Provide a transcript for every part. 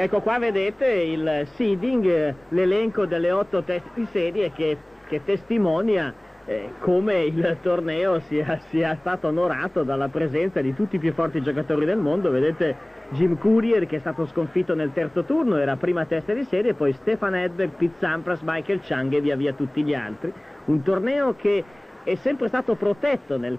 Ecco qua vedete il seeding, l'elenco delle otto teste di serie che, che testimonia eh, come il torneo sia, sia, stato onorato dalla presenza di tutti i più forti giocatori del mondo. Vedete Jim Courier che è stato sconfitto nel terzo turno, era prima testa di serie, poi Stefan Edberg, Pete Sampras, Michael Chang e via via tutti gli altri. Un torneo che è sempre stato protetto nel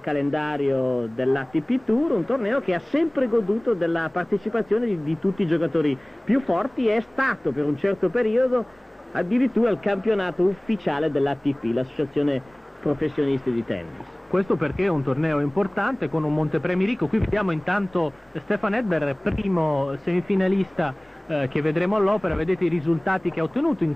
calendario dell'ATP Tour, un torneo che ha sempre goduto della partecipazione di, di tutti i giocatori più forti e è stato per un certo periodo addirittura il campionato ufficiale dell'ATP, l'associazione professionisti di tennis. Questo perché è un torneo importante con un montepremi ricco. Qui vediamo intanto Stefan Edber, primo semifinalista eh, che vedremo all'opera, vedete i risultati che ha ottenuto in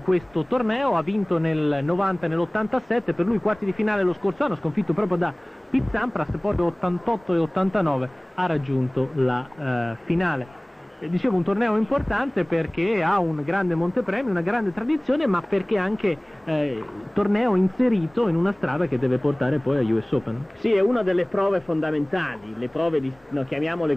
questo torneo, ha vinto nel 90 e nell'87, per lui quarti di finale lo scorso anno, sconfitto proprio da Pete Sampras, poi 88 e 89 ha raggiunto la eh, finale. Dicevo un torneo importante perché ha un grande montepremio, una grande tradizione, ma perché anche eh, torneo inserito in una strada che deve portare poi a US Open. Sì, è una delle prove fondamentali, le prove, di, no, chiamiamole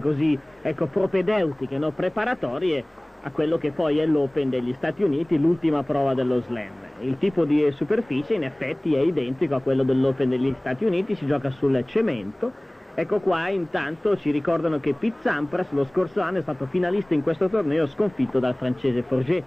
così, ecco, propedeutiche, no, preparatorie a quello che poi è l'Open degli Stati Uniti, l'ultima prova dello slam. Il tipo di superficie in effetti è identico a quello dell'Open degli Stati Uniti, si gioca sul cemento. Ecco qua intanto ci ricordano che Pete Sampras lo scorso anno è stato finalista in questo torneo sconfitto dal francese Forget.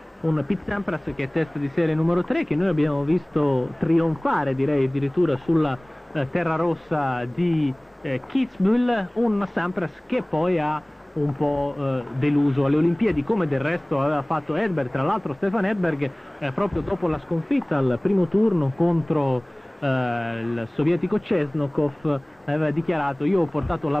Un Pete Sampras che è testa di serie numero 3 che noi abbiamo visto trionfare direi addirittura sulla eh, terra rossa di eh, Kitzbühel, un Sampras che poi ha un po' eh, deluso alle Olimpiadi, come del resto aveva fatto Edberg, tra l'altro Stefan Edberg eh, proprio dopo la sconfitta al primo turno contro eh, il sovietico Cesnokov aveva dichiarato io ho portato la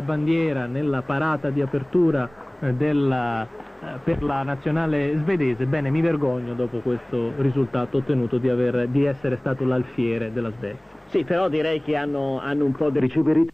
bandiera nella parata di apertura eh, della, eh, per la nazionale svedese, bene mi vergogno dopo questo risultato ottenuto di, aver, di essere stato l'alfiere della Svezia. Sì, però direi che hanno, hanno un po' di riceverità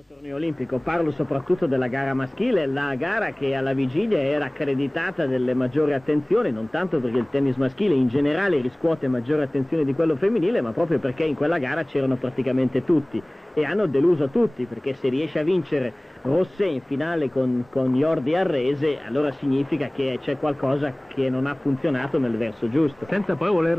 questo torneo olimpico, parlo soprattutto della gara maschile, la gara che alla vigilia era accreditata delle maggiori attenzioni, non tanto perché il tennis maschile in generale riscuote maggiore attenzione di quello femminile, ma proprio perché in quella gara c'erano praticamente tutti e hanno deluso tutti, perché se riesce a vincere Rossè in finale con, con Jordi Arrese, allora significa che c'è qualcosa che non ha funzionato nel verso giusto. Senza poi voler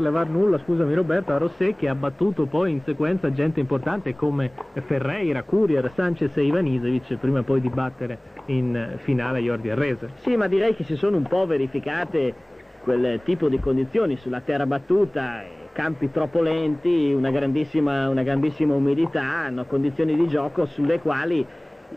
levar nulla, scusami Roberto, a Rossè che ha battuto poi in sequenza gente importante come Ferreira, Courier, Sanchez e Ivanisevic, prima poi di battere in finale Jordi Arrese. Sì, ma direi che si sono un po' verificate quel tipo di condizioni sulla terra battuta, campi troppo lenti, una grandissima, una grandissima umidità, hanno condizioni di gioco sulle quali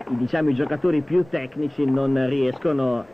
diciamo, i giocatori più tecnici non riescono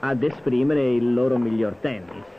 ad esprimere il loro miglior tennis.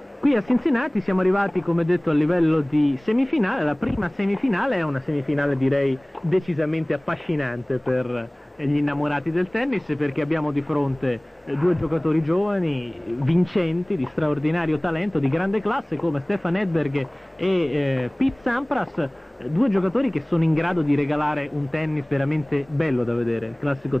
Qui a Cincinnati siamo arrivati, come detto, a livello di semifinale. La prima semifinale è una semifinale, direi, decisamente affascinante per gli innamorati del tennis perché abbiamo di fronte eh, due giocatori giovani, vincenti, di straordinario talento, di grande classe come Stefan Edberg e eh, Pete Sampras, due giocatori che sono in grado di regalare un tennis veramente bello da vedere, il classico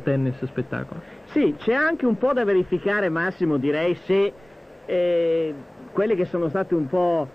tennis spettacolo. Sì, c'è anche un po' da verificare Massimo, direi, se eh, quelle che sono state un po'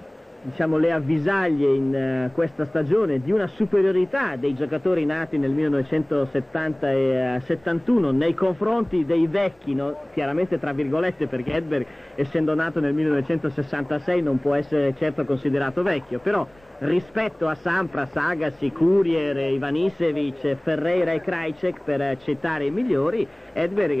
diciamo, le avvisaglie in uh, questa stagione di una superiorità dei giocatori nati nel 1970 e uh, 71 nei confronti dei vecchi, no? chiaramente tra virgolette perché Edberg essendo nato nel 1966 non può essere certo considerato vecchio, però rispetto a Sampras, Agassi, Courier, Ivanisevic, Ferreira e Krajcek per citare i migliori, Edberg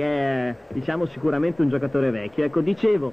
è diciamo, sicuramente un giocatore vecchio. Ecco, dicevo,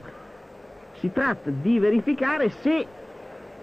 si tratta di verificare se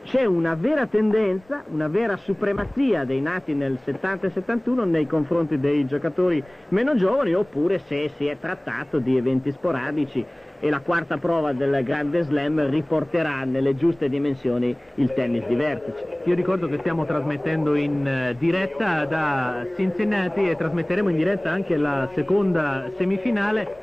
c'è una vera tendenza, una vera supremazia dei nati nel 70 e 71 nei confronti dei giocatori meno giovani oppure se si è trattato di eventi sporadici e la quarta prova del Grande Slam riporterà nelle giuste dimensioni il tennis di vertice. Io ricordo che stiamo trasmettendo in eh, diretta da Cincinnati e trasmetteremo in diretta anche la seconda semifinale,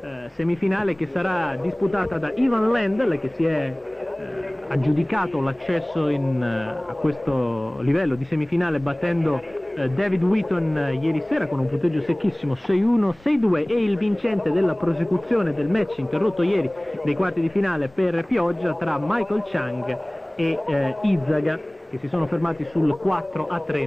eh, semifinale che sarà disputata da Ivan Lendl che si è eh, aggiudicato l'accesso eh, a questo livello di semifinale battendo eh, David Wheaton eh, ieri sera con un punteggio secchissimo 6-1, 6-2 e il vincente della prosecuzione del match interrotto ieri dei quarti di finale per pioggia tra Michael Chang e eh, Izzaga che si sono fermati sul 4 a 3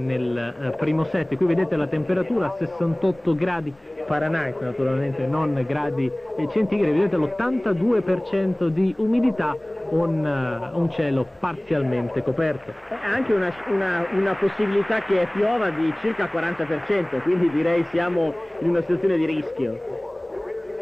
nel eh, primo set. Qui vedete la temperatura 68 gradi Fahrenheit, naturalmente non gradi centigradi, vedete l'82% di umidità, un, uh, un, cielo parzialmente coperto. Anche una, una, una, possibilità che piova di circa il 40%, quindi direi siamo in una situazione di rischio.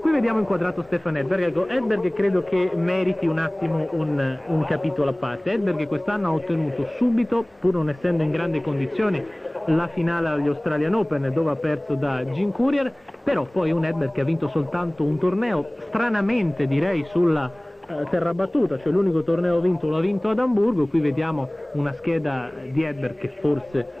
Qui vediamo inquadrato Stefan Edberg, ecco, Edberg credo che meriti un attimo un, un capitolo a parte. Edberg quest'anno ha ottenuto subito, pur non essendo in grandi condizioni, la finale agli Australian Open dove ha perso da Jim Courier, però poi un Edberg che ha vinto soltanto un torneo, stranamente direi sulla eh, terra battuta, cioè l'unico torneo vinto l'ha vinto ad Amburgo, qui vediamo una scheda di Edberg che forse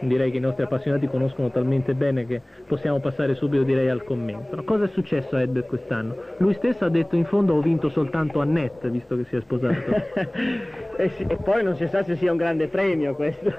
direi che i nostri appassionati conoscono talmente bene che possiamo passare subito direi al commento. Cosa è successo a Edberg quest'anno? Lui stesso ha detto in fondo ho vinto soltanto a net, visto che si è sposato. e, sì, e, poi non si sa se sia un grande premio questo.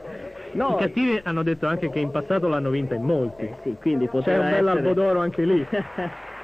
No. I cattivi hanno detto anche che in passato l'hanno vinta in molti. Eh sì, quindi C'è un bel essere... albo d'oro anche lì.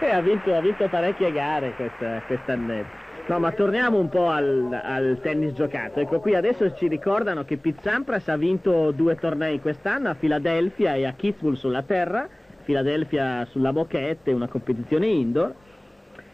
eh, ha, vinto, ha vinto parecchie gare questa, quest'annetto. No, ma torniamo un po' al, al, tennis giocato. Ecco, qui adesso ci ricordano che Pete Sampras ha vinto due tornei quest'anno a Filadelfia e a Kitzbühel sulla terra, Filadelfia sulla moquette, una competizione indoor.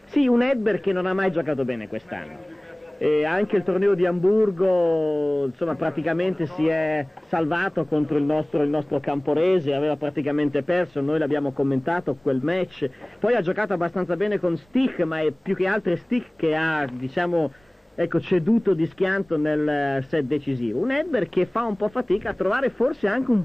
Sì, un Edberg che non ha mai giocato bene quest'anno e anche il torneo di Amburgo insomma, praticamente si è salvato contro il nostro, il nostro, Camporese, aveva praticamente perso, noi l'abbiamo commentato quel match, poi ha giocato abbastanza bene con Stich, ma è più che altro Stich che ha diciamo, ecco, ceduto di schianto nel set decisivo. Un Edber che fa un po' fatica a trovare forse anche un,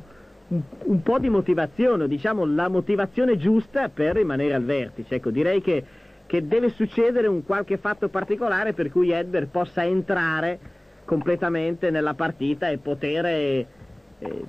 un, un po' di motivazione, diciamo la motivazione giusta per rimanere al vertice. Ecco, direi che che deve succedere un qualche fatto particolare per cui Edber possa entrare completamente nella partita e poter eh,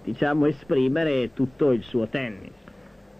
diciamo, esprimere tutto il suo tennis.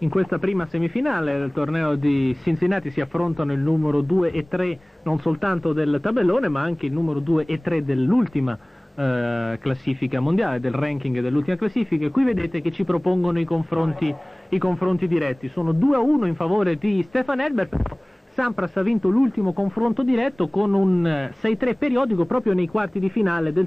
In questa prima semifinale del torneo di Cincinnati si affrontano il numero 2 e 3 non soltanto del tabellone ma anche il numero 2 e 3 dell'ultima eh, classifica mondiale, del ranking dell'ultima classifica. Qui vedete che ci propongono i confronti, i confronti diretti. Sono 2 a 1 in favore di Stefan però Sampras ha vinto l'ultimo confronto diretto con un 6-3 eh, periodico proprio nei quarti di finale del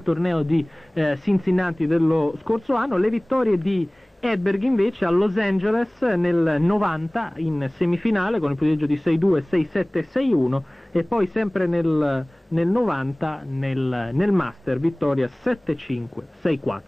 torneo di eh, Cincinnati dello scorso anno. Le vittorie di Edberg invece a Los Angeles nel 90 in semifinale con il punteggio di 6-2, 6-7, 6-1 e poi sempre nel, nel 90 nel, nel Master vittoria 7-5, 6-4.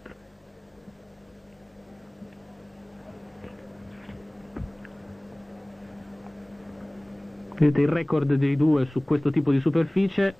Vedete il record dei due su questo tipo di superficie,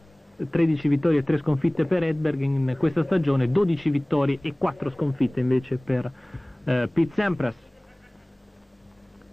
13 vittorie e 3 sconfitte per Edberg in questa stagione, 12 vittorie e 4 sconfitte invece per eh, Pete Sampras.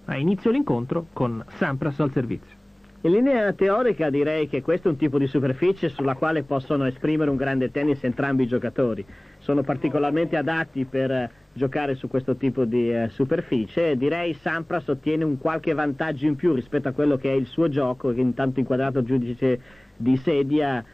A inizio l'incontro con Sampras al servizio. In linea teorica direi che questo è un tipo di superficie sulla quale possono esprimere un grande tennis entrambi i giocatori. Sono particolarmente adatti per giocare su questo tipo di eh, superficie. Direi Sampras ottiene un qualche vantaggio in più rispetto a quello che è il suo gioco, che intanto inquadrato giudice di sedia,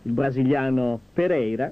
il brasiliano Pereira.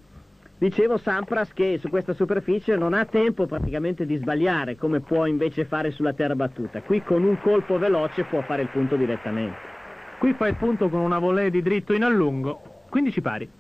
Dicevo Sampras che su questa superficie non ha tempo praticamente di sbagliare, come può invece fare sulla terra battuta. Qui con un colpo veloce può fare il punto direttamente. Qui fa il punto con una volée di dritto in allungo, 15 pari.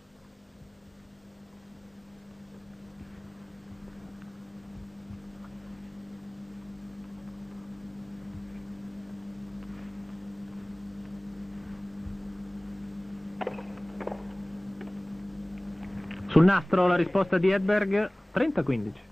Sul nastro la risposta di Edberg 30-15.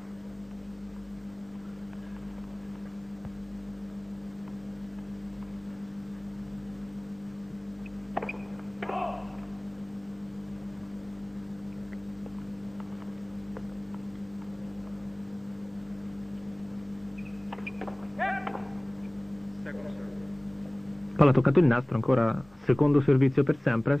Toccato il nastro, ancora secondo servizio per Sampras.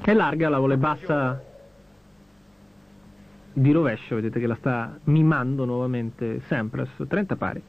È larga, la volle bassa di rovescio, vedete che la sta mimando nuovamente Sampras, 30 pari.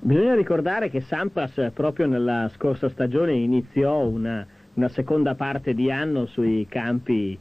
Bisogna ricordare che Sampras proprio nella scorsa stagione iniziò una, una seconda parte di anno sui campi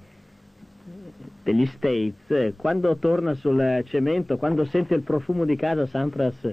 degli States, quando torna sul cemento, quando sente il profumo di casa, Sampras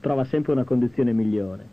trova sempre una condizione migliore.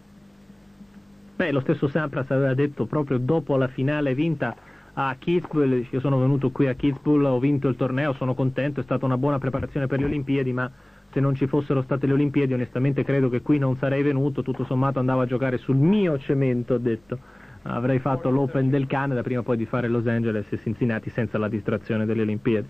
Beh, lo stesso Sampras aveva detto proprio dopo la finale vinta a Kitzbühel, io sono venuto qui a Kitzbühel, ho vinto il torneo, sono contento, è stata una buona preparazione per le Olimpiadi, ma se non ci fossero state le Olimpiadi onestamente credo che qui non sarei venuto, tutto sommato andavo a giocare sul mio cemento, ho detto. Avrei fatto l'Open del Canada prima poi di fare Los Angeles e Cincinnati senza la distrazione delle Olimpiadi.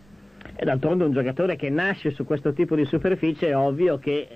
E d'altronde un giocatore che nasce su questo tipo di superficie è ovvio che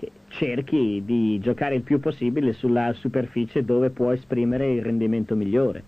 che cerchi di giocare il più possibile sulla superficie dove può esprimere il rendimento migliore.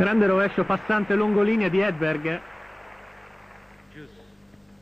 Grande rovescio passante lungo linea di Edberg.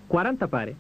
40 pari.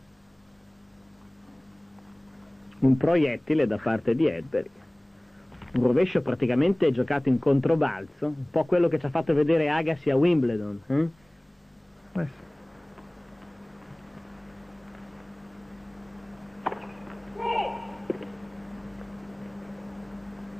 Un proiettile da parte di Edberg un rovescio praticamente giocato in controbalzo, un po' quello che ci ha fatto vedere Agassi a Wimbledon. Eh?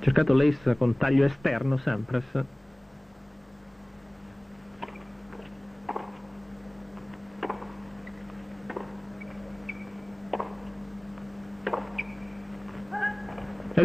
Cercato l'ace con taglio esterno sempre.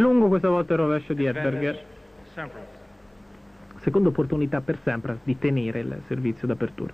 Lungo questa volta il rovescio di Edberger. Seconda opportunità per Sampras di tenere il servizio d'apertura.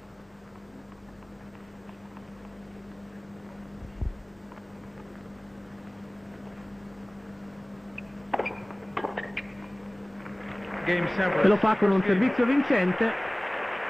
E lo fa con un servizio vincente.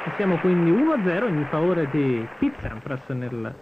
E siamo quindi 1-0 in favore di Pete Sampras nel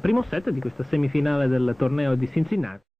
primo set di questa semifinale del torneo di Cincinnati.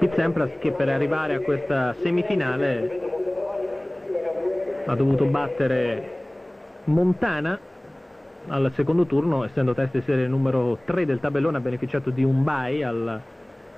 Pete Sampras che per arrivare a questa semifinale ha dovuto battere Montana al secondo turno, essendo test di serie numero 3 del tabellone, ha beneficiato di un bye alla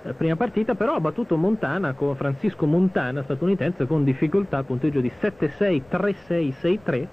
eh, prima partita, però ha battuto Montana con Francisco Montana, statunitense, con difficoltà, punteggio di 7-6, 3-6, 6-3.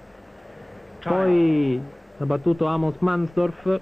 Poi ha battuto Amos Mansdorf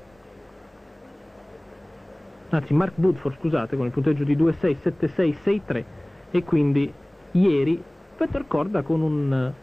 anzi Mark Woodford scusate con il punteggio di 2-6, 7-6, 6-3 e quindi ieri Peter Corda con un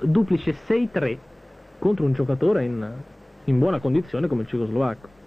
eh, duplice 6-3 contro un giocatore in, in buona condizione come il cecoslovacco.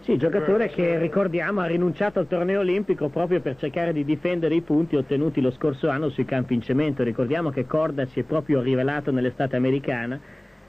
Sì, giocatore che ricordiamo ha rinunciato al torneo olimpico proprio per cercare di difendere i punti ottenuti lo scorso anno sui campi in cemento. Ricordiamo che Corda si è proprio rivelato nell'estate americana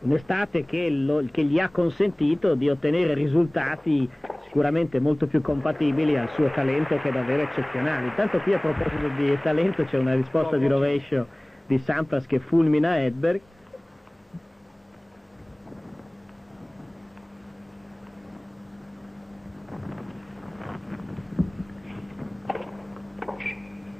un'estate che, lo, che, gli ha consentito di ottenere risultati sicuramente molto più compatibili al suo talento che è davvero eccezionale. Intanto qui a proposito di talento c'è una risposta di rovescio di Sampras che fulmina Edberg.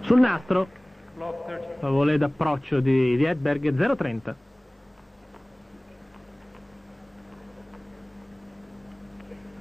Sul nastro, la volée d'approccio di, di Edberg 0,30.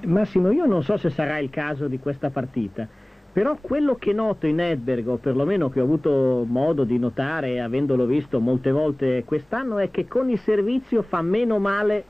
Massimo, io non so se sarà il caso di questa partita, però quello che noto in Edberg, o perlomeno che ho avuto modo di notare avendolo visto molte volte quest'anno, è che con il servizio fa meno male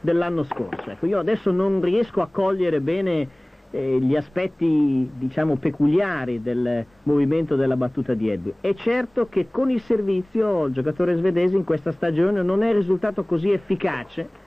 dell'anno scorso. Ecco, io adesso non riesco a cogliere bene eh, gli aspetti, diciamo, peculiari del movimento della battuta di Edberg. È certo che con il servizio il giocatore svedese in questa stagione non è risultato così efficace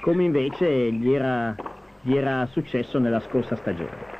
come invece gli era gli era successo nella scorsa stagione.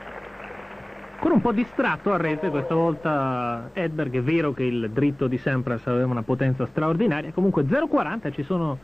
Con un po' distratto a rete, questa volta Edberg, è vero che il dritto di Sampras aveva una potenza straordinaria, comunque 0,40 ci sono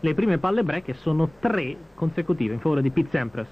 le prime palle break e sono tre consecutive in favore di Pete Sampras.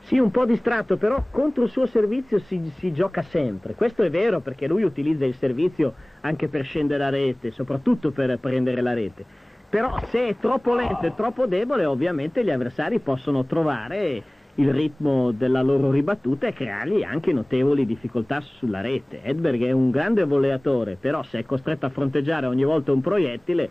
Sì, un po' distratto, però contro il suo servizio si, si, gioca sempre. Questo è vero perché lui utilizza il servizio anche per scendere a rete, soprattutto per prendere la rete. Però se è troppo lento e troppo debole, ovviamente gli avversari possono trovare il ritmo della loro ribattuta e creargli anche notevoli difficoltà sulla rete. Edberg è un grande voleatore, però se è costretto a fronteggiare ogni volta un proiettile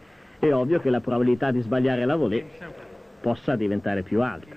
è ovvio che la probabilità di sbagliare la volée possa diventare più alta.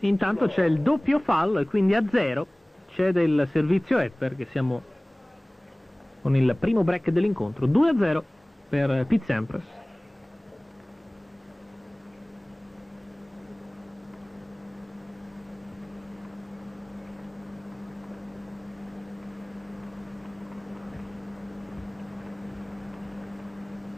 Intanto c'è il doppio fallo e quindi a zero c'è del servizio Edberg, siamo con il primo break dell'incontro 2-0 per Pete Sampras.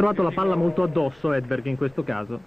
Trovato la palla molto addosso Edberg in questo caso.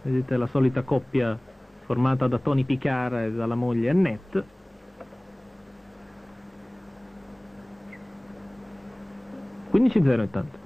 Vedete la solita coppia formata da Tony Picard e dalla moglie Annette. ...15-0 intanto.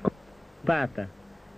Preoccupata,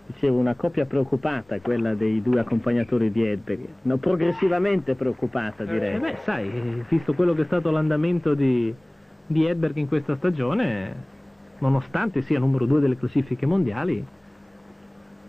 dicevo una coppia preoccupata quella dei due accompagnatori di Edberg. No, progressivamente preoccupata direi. Eh beh, sai, visto quello che è stato l'andamento di, di Edberg in questa stagione, nonostante sia numero due delle classifiche mondiali,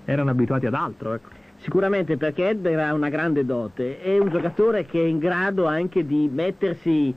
erano abituati ad altro. Ecco. Sicuramente perché Edberg ha una grande dote, è un giocatore che è in grado anche di mettersi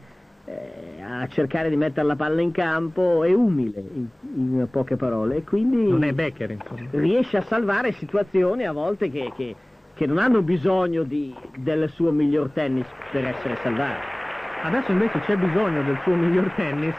eh, a cercare di mettere la palla in campo, è umile in, in poche parole e quindi non è Becker, insomma. riesce a salvare situazioni a volte che, che, che non hanno bisogno di, del suo miglior tennis per essere salvate. Adesso invece c'è bisogno del suo miglior tennis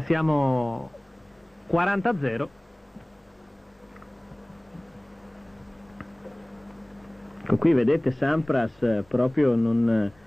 siamo 40 0 ecco qui vedete Sampras eh, proprio non eh,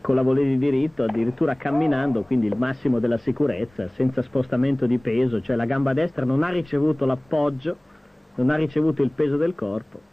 con la volée di diritto addirittura camminando quindi il massimo della sicurezza senza spostamento di peso cioè la gamba destra non ha ricevuto l'appoggio non ha ricevuto il peso del corpo.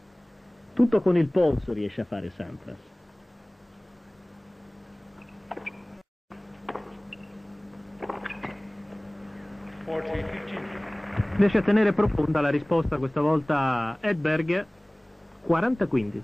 Tutto con il polso riesce a fare Sampras Riesce a tenere profonda la risposta questa volta Edberg 40-15.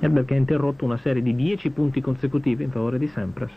Edberg ha interrotto una serie di 10 punti consecutivi in favore di Sampras.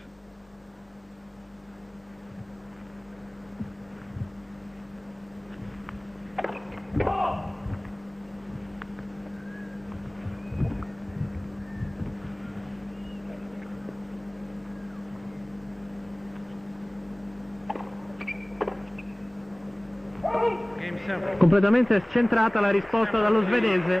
Completamente scentrata la risposta dallo svedese.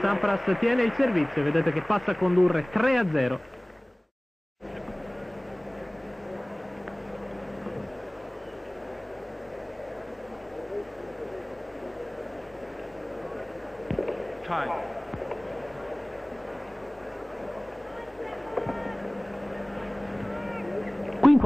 Sampras tiene il servizio, vedete che passa a condurre 3 a 0.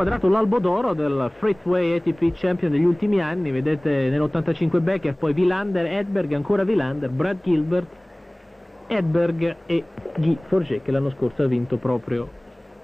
Inquadrato l'albo d'oro del Freeway ATP Champion degli ultimi anni, vedete nell'85 Becker, poi Villander, Edberg, ancora Villander, Brad Gilbert, Edberg e Guy Forget che l'anno scorso ha vinto proprio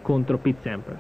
contro Pete Sampras.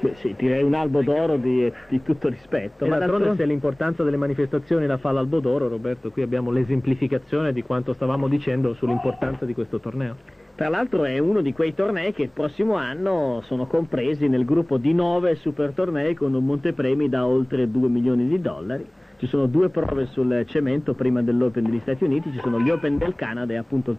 Beh sì, direi un albo d'oro di, di, tutto rispetto. E ma d'altronde se l'importanza delle manifestazioni la fa l'albo d'oro, Roberto, qui abbiamo l'esemplificazione di quanto stavamo dicendo sull'importanza di questo torneo. Tra l'altro è uno di quei tornei che il prossimo anno sono compresi nel gruppo di nove super tornei con un montepremi da oltre 2 milioni di dollari. Ci sono due prove sul cemento prima dell'Open degli Stati Uniti, ci sono gli Open del Canada e appunto il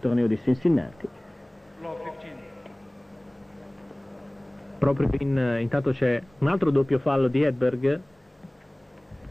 torneo di Cincinnati. Proprio in, intanto c'è un altro doppio fallo di Hedberg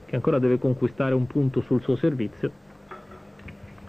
che ancora deve conquistare un punto sul suo servizio.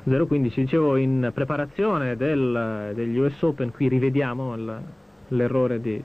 0-15, dicevo in preparazione del, degli US Open, qui rivediamo l'errore di,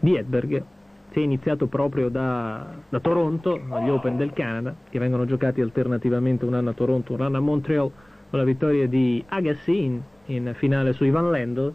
di Edberg, si è iniziato proprio da, da, Toronto, agli Open del Canada, che vengono giocati alternativamente un anno a Toronto, un anno a Montreal, con la vittoria di Agassi in, in finale su Ivan Lendl,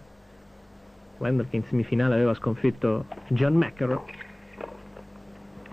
Lendl che in semifinale aveva sconfitto John McEnroe,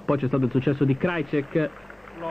poi c'è stato il successo di Krajcek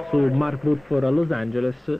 su Mark Woodford a Los Angeles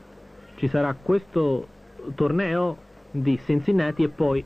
ci sarà questo torneo di Cincinnati e poi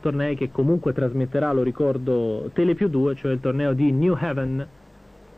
tornei che comunque trasmetterà, lo ricordo, Tele più 2, cioè il torneo di New Haven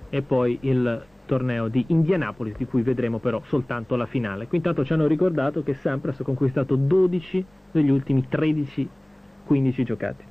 e poi il torneo di Indianapolis, di cui vedremo però soltanto la finale. Qui intanto ci hanno ricordato che Sampras ha conquistato 12 degli ultimi 13-15 giocati.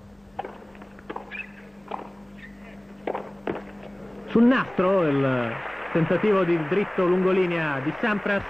Sul nastro il tentativo di dritto lungolinea di Sampras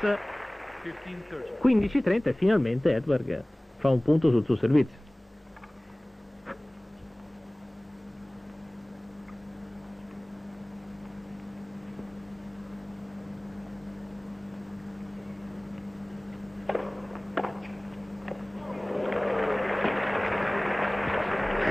15-30 e finalmente Edberg fa un punto sul suo servizio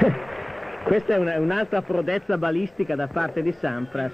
Questa è una, un'altra prodezza balistica da parte di Sampras.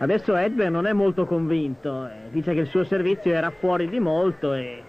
Adesso Edberg non è molto convinto, dice che il suo servizio era fuori di molto e...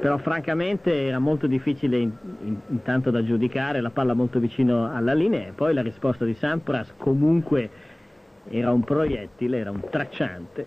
Però francamente era molto difficile in, in, intanto da giudicare, la palla molto vicino alla linea e poi la risposta di Sampras comunque era un proiettile, era un tracciante.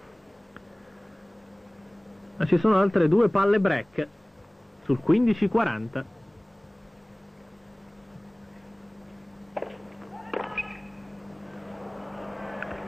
Ma ci sono altre due palle break sul 15-40.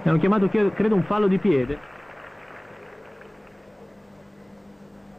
Hanno chiamato, credo, un fallo di piede.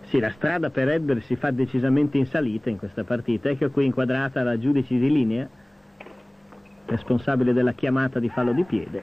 Sì, la strada per Edberg si fa decisamente in salita in questa partita. Ecco qui inquadrata la giudice di linea, responsabile della chiamata di fallo di piede.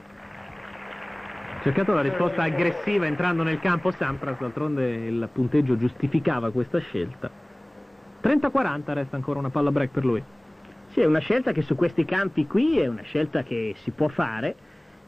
Cercato la risposta aggressiva entrando nel campo Sampras, d'altronde il punteggio giustificava questa scelta. 30-40 resta ancora una palla break per lui. Sì, è una scelta che su questi campi qui è una scelta che si può fare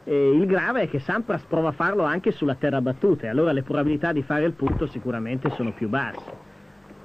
eh, il grave è che Sampras prova a farlo anche sulla terra battuta e allora le probabilità di fare il punto sicuramente sono più basse.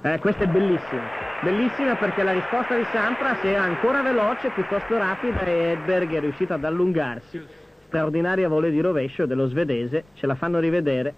Eh, questa è bellissima, bellissima perché la risposta di Sampras era ancora veloce, piuttosto rapida e Edberg è riuscito ad allungarsi. Straordinaria vole di rovescio dello svedese, ce la fanno rivedere.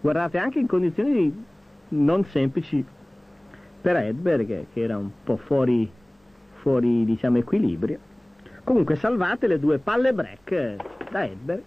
Guardate, anche in condizioni non semplici per Edberg, che era un po' fuori, fuori diciamo, equilibrio. Comunque salvate le due palle break da Edberg.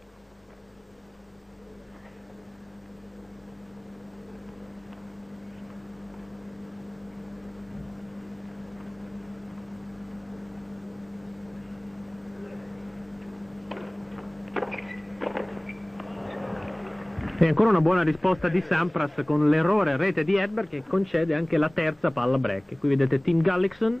E ancora una buona risposta di Sampras con l'errore rete di Edberg che concede anche la terza palla break. Qui vedete Tim Gallickson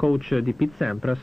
coach di Pete Sampras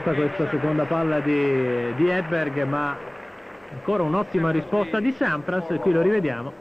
corta questa seconda palla di, di Edberg, ma ancora un'ottima risposta di Sampras, qui lo rivediamo.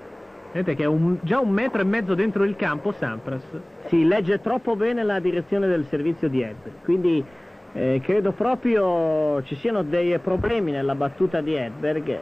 Vedete che è un, già un metro e mezzo dentro il campo Sampras. Si legge troppo bene la direzione del servizio di Edberg, quindi eh, credo proprio ci siano dei problemi nella battuta di Edberg. Eh,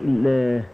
il, eh,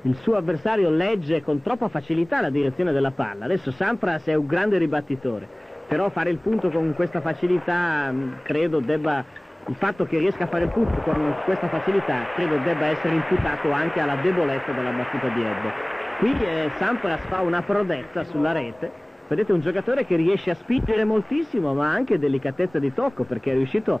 il suo avversario legge con troppa facilità la direzione della palla. Adesso Sampras è un grande ribattitore però fare il punto con questa facilità mm, credo debba il fatto che riesca a fare il punto con questa facilità credo debba essere imputato anche alla debolezza della battuta di Ebbe. Qui eh, Sampras fa una prodezza sulla rete. Vedete un giocatore che riesce a spingere moltissimo ma anche delicatezza di tocco perché è riuscito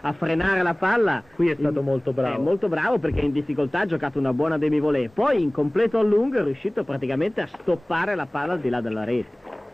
a frenare la palla qui è stato in, molto bravo. è molto bravo perché in difficoltà ha giocato una buona demi-volée. Poi in completo allungo è riuscito praticamente a stoppare la palla al di là della rete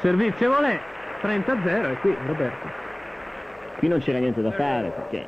Servizio volè 30-0 e qui Roberto. Qui non c'era niente da fare perché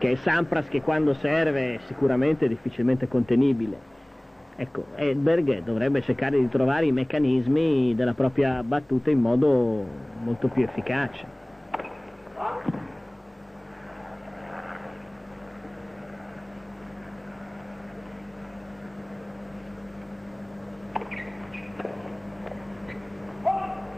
che è Sampras che quando serve è sicuramente difficilmente contenibile. Ecco, Edberg dovrebbe cercare di trovare i meccanismi della propria battuta in modo molto più efficace.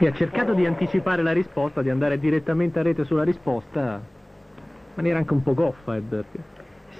Che ha cercato di anticipare la risposta, di andare direttamente a rete sulla risposta, in maniera anche un po' goffa Edberg.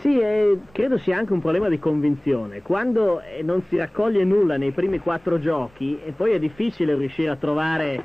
Sì, eh, credo sia anche un problema di convinzione. Quando eh, non si raccoglie nulla nei primi quattro giochi e poi è difficile riuscire a trovare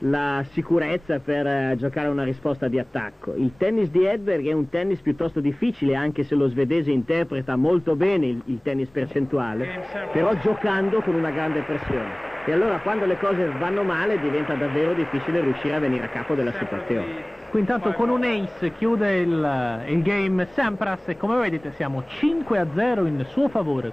la sicurezza per eh, giocare una risposta di attacco. Il tennis di Edberg è un tennis piuttosto difficile, anche se lo svedese interpreta molto bene il, il tennis percentuale, però giocando con una grande pressione. E allora quando le cose vanno male diventa davvero difficile riuscire a venire a capo della situazione. Qui intanto con un ace chiude il, il game Sampras e come vedete siamo 5 a 0 in suo favore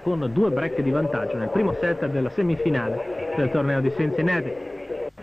con due break di vantaggio nel primo set della semifinale del torneo di Cincinnati.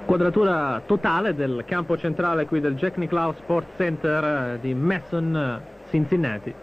Quadratura totale del campo centrale qui del Jack Nicklaus Sports Center di Madison, Cincinnati.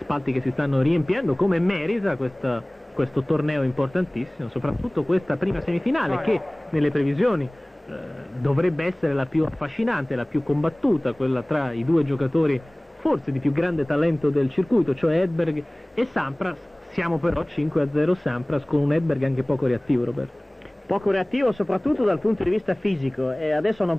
Spalti che si stanno riempiendo come merita questa, questo torneo importantissimo, soprattutto questa prima semifinale che nelle previsioni eh, dovrebbe essere la più affascinante, la più combattuta, quella tra i due giocatori forse di più grande talento del circuito, cioè Edberg e Sampras. Siamo però 5-0 Sampras con un Edberg anche poco reattivo, Roberto. Poco reattivo soprattutto dal punto di vista fisico e adesso non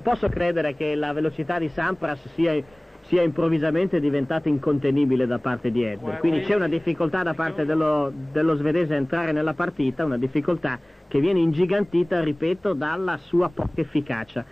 posso credere che la velocità di Sampras sia sia improvvisamente diventata incontenibile da parte di Edberg. Quindi c'è una difficoltà da parte dello, dello svedese a entrare nella partita, una difficoltà che viene ingigantita, ripeto, dalla sua poca efficacia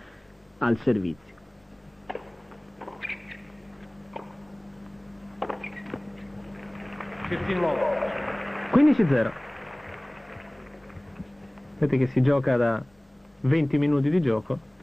al servizio. ...15-0. Vedete che si gioca da 20 minuti di gioco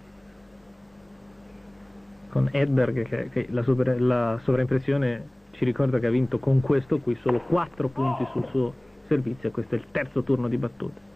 con Edberg che, che la, super, la, sovraimpressione ci ricorda che ha vinto con questo qui solo 4 punti sul suo servizio e questo è il terzo turno di battuta.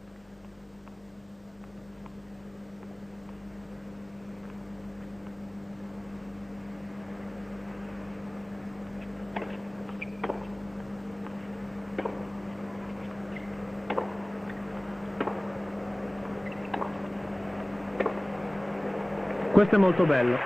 Questo è molto bello.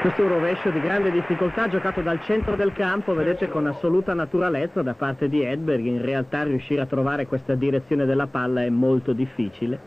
Questo è un rovescio di grande difficoltà giocato dal centro del campo, vedete con assoluta naturalezza da parte di Edberg, in realtà riuscire a trovare questa direzione della palla è molto difficile.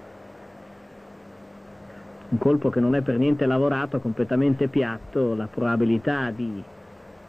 Un colpo che non è per niente lavorato, completamente piatto, la probabilità di,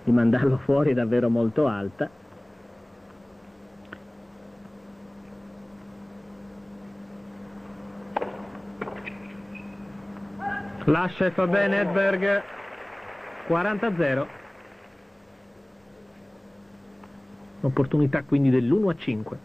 di mandarlo fuori è davvero molto alta. Lascia e fa bene Edberg. 40-0. Opportunità quindi dell'1 a 5.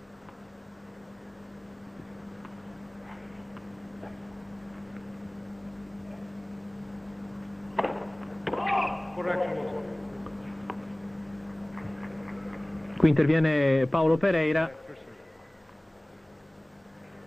Qui interviene Paolo Pereira,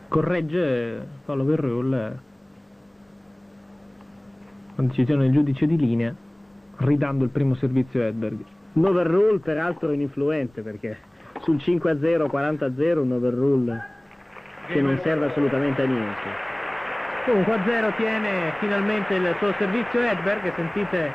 corregge Paolo Verrul, la decisione del giudice di linea ridando il primo servizio a Edberg. Un overrule peraltro ininfluente perché sul 5-0, 40-0 un overrule che non serve assolutamente a niente. Comunque a 0 tiene finalmente il suo servizio Edberg, sentite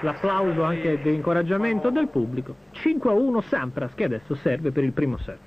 l'applauso anche di incoraggiamento del pubblico. 5-1 Sampras che adesso serve per il primo set.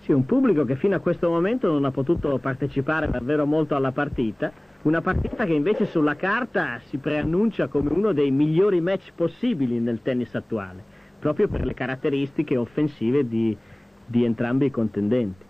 Sì, un pubblico che fino a questo momento non ha potuto partecipare davvero molto alla partita, una partita che invece sulla carta si preannuncia come uno dei migliori match possibili nel tennis attuale, proprio per le caratteristiche offensive di, di entrambi i contendenti.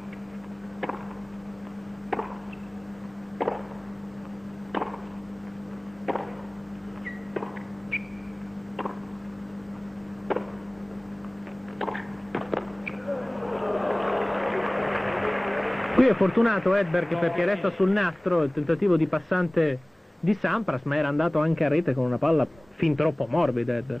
Qui è fortunato Edberg perché resta sul nastro il tentativo di passante di Sampras, ma era andato anche a rete con una palla fin troppo morbida Edberg.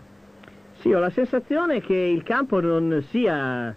Sì, ho la sensazione che il campo non sia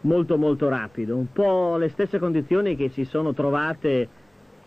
molto molto rapido, un po' le stesse condizioni che si sono trovate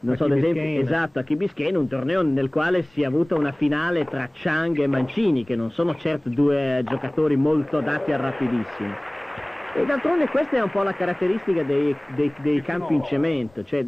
non a so, ad esempio, esatto, a Key Biscayne, un torneo nel quale si è avuta una finale tra Chang e Mancini, che non sono certo due giocatori molto dati al rapidissimo. E d'altronde questa è un po' la caratteristica dei, dei, dei campi in cemento, cioè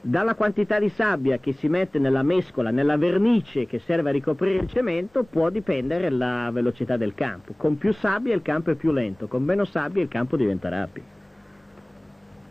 dalla quantità di sabbia che si mette nella mescola, nella vernice che serve a ricoprire il cemento, può dipendere la velocità del campo. Con più sabbia il campo è più lento, con meno sabbia il campo diventa rapido.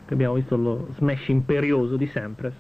Abbiamo visto lo smash imperioso di Sampras.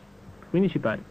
15 pari.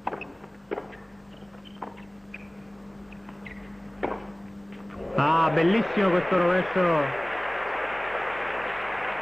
Ah, bellissimo questo rovescio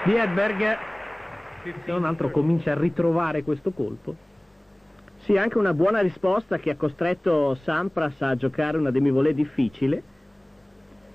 di Edberg se non altro comincia a ritrovare questo colpo. Sì, anche una buona risposta che ha costretto Sampras a giocare una demivolée difficile.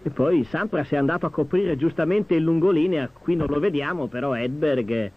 E poi Sampras è andato a coprire giustamente il lungolinea, qui non lo vediamo, però Edberg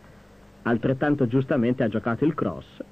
altrettanto giustamente ha giocato il cross.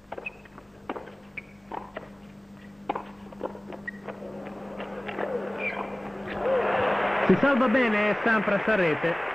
Si salva bene Sampras a rete.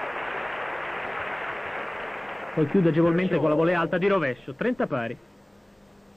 Poi chiude agevolmente con la volea alta di rovescio, 30 pari.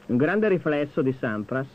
Un grande riflesso di Sampras.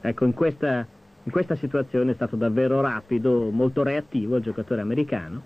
Ecco, in questa, in questa situazione è stato davvero rapido, molto reattivo il giocatore americano.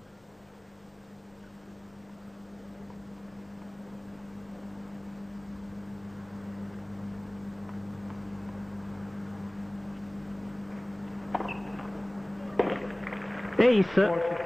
Ace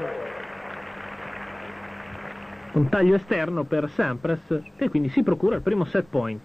un taglio esterno per Sampras e quindi si procura il primo set point.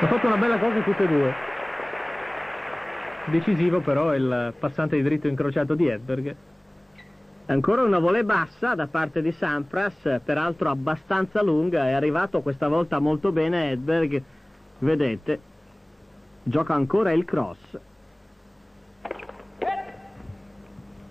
Ha fatto una bella cosa tutte e due. Decisivo però il passante di dritto incrociato di Edberg. Ancora una volée bassa da parte di Sampras, peraltro abbastanza lunga, è arrivato questa volta molto bene Edberg, vedete, gioca ancora il cross.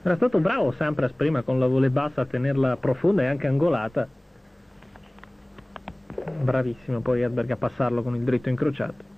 Era stato bravo Sampras prima con la volée bassa a tenerla profonda e anche angolata. Bravissimo poi Edberg a passarlo con il dritto incrociato.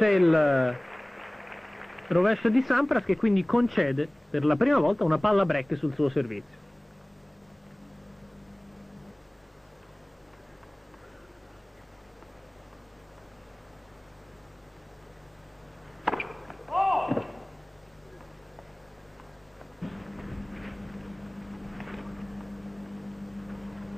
In rete il rovescio di Sampras che quindi concede per la prima volta una palla break sul suo servizio.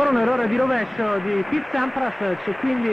Ancora un errore di rovescio di Pete Sampras, c'è quindi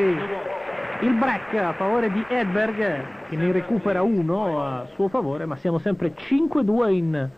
il break a favore di Edberg che ne recupera uno a suo favore, ma siamo sempre 5-2 in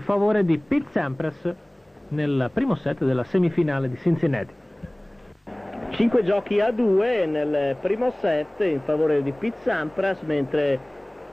favore di Pete Sampras nel primo set della semifinale di Cincinnati. 5 giochi a 2 nel primo set in favore di Pete Sampras, mentre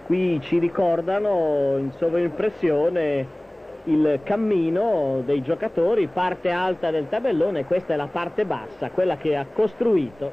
qui ci ricordano in sovraimpressione il cammino dei giocatori, parte alta del tabellone, questa è la parte bassa, quella che ha costruito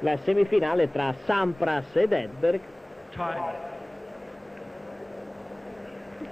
la semifinale tra Sampras ed Edberg.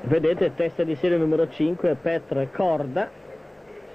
Vedete testa di serie numero 5 Petr Korda,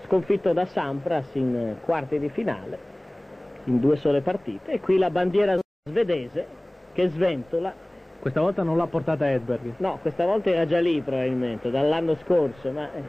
sconfitto da Sampras in quarti di finale, in due sole partite, e qui la bandiera svedese che sventola Questa volta non l'ha portata Edberg. No, questa volta era già lì probabilmente, dall'anno scorso, ma... eh.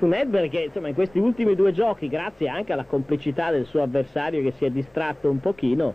Un Edberg che insomma in questi ultimi due giochi, grazie anche alla complicità del suo avversario che si è distratto un pochino,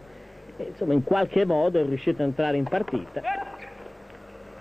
eh, insomma in qualche modo è riuscito a entrare in partita.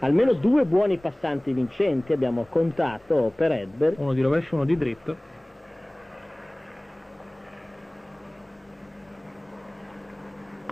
Almeno due buoni passanti vincenti abbiamo contato per Edberg. Uno di rovescio, uno di dritto.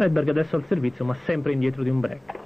Edberg adesso al servizio, ma sempre indietro di un break.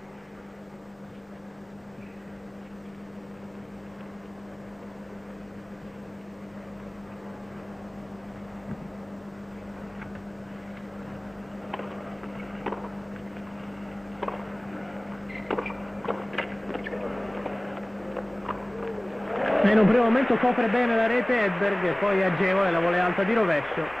E in un primo momento copre bene la rete Edberg, poi agevole la volea alta di rovescio.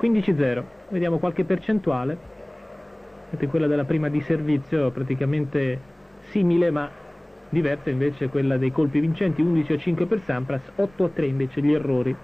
15-0, vediamo qualche percentuale. Vedete quella della prima di servizio praticamente simile ma diversa invece quella dei colpi vincenti, 11 a 5 per Sampras, 8 a 3 invece gli errori.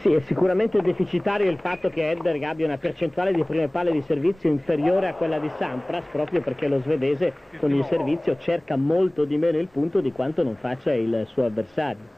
Sì, è sicuramente deficitario il fatto che Edberg abbia una percentuale di prime palle di servizio inferiore a quella di Sampras, proprio perché lo svedese con il servizio cerca molto di meno il punto di quanto non faccia il suo avversario.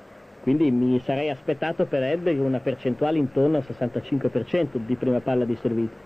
Quindi mi sarei aspettato per Edberg una percentuale intorno al 65% di prima palla di servizio.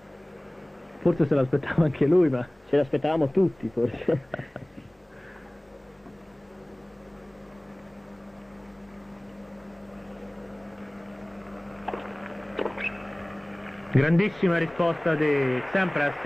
Forse se l'aspettava anche lui, ma... Ce l'aspettavamo tutti, forse. Grandissima risposta di Sampras.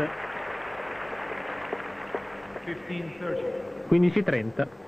15-30.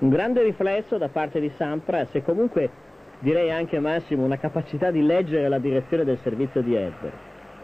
Un grande riflesso da parte di Sampras e comunque direi anche Massimo una capacità di leggere la direzione del servizio di Edberg.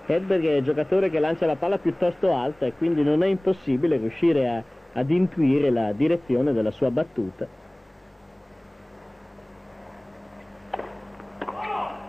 Edberg è il giocatore che lancia la palla piuttosto alta e quindi non è impossibile riuscire a, ad intuire la direzione della sua battuta.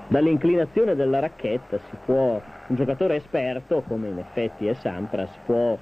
Dall'inclinazione della racchetta si può, un giocatore esperto, come in effetti è Sampras, può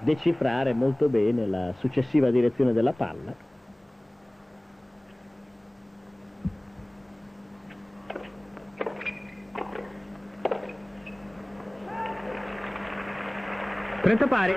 decifrare molto bene la successiva direzione della palla. Trenta pari.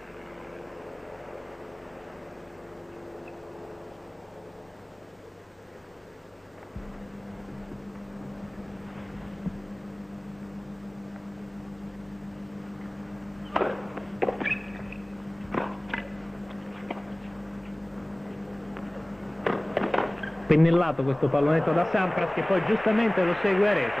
Pennellato questo pallonetto da Sampras che poi giustamente lo segue a rete.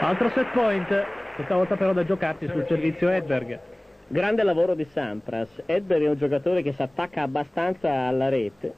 Altro set point, questa volta però da giocarsi sul servizio Edberg. Grande lavoro di Sampras, Edberg è un giocatore che si attacca abbastanza alla rete,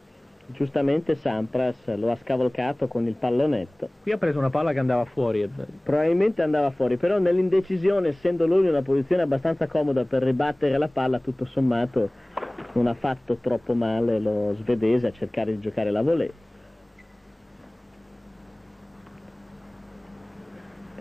giustamente Sampras lo ha scavalcato con il pallonetto. Qui ha preso una palla che andava fuori Edberg. Probabilmente andava fuori, però nell'indecisione, essendo lui in una posizione abbastanza comoda per ribattere la palla, tutto sommato non ha fatto troppo male lo svedese a cercare di giocare la volée.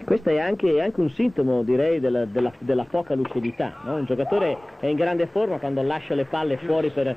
Questo è anche, è anche, un sintomo, direi, della, della, della poca lucidità. No? Un giocatore è in grande forma quando lascia le palle fuori per,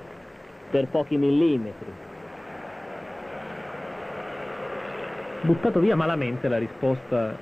per pochi millimetri. Buttato via malamente la risposta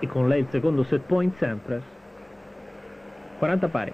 e con lei il secondo set point sempre. 40 pari.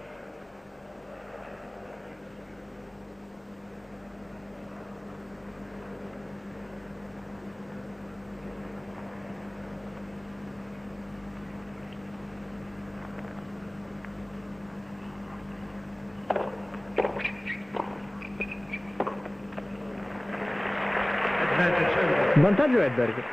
Vantaggio Edberg.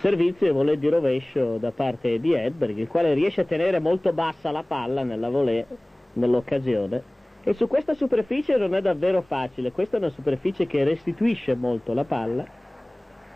Servizio e volée di rovescio da parte di Edberg, il quale riesce a tenere molto bassa la palla nella volée nell'occasione. E su questa superficie non è davvero facile, questa è una superficie che restituisce molto la palla,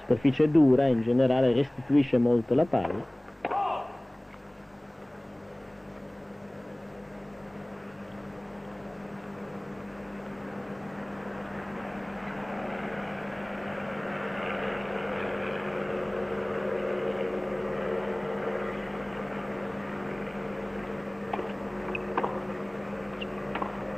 superficie dura in generale restituisce molto la palla.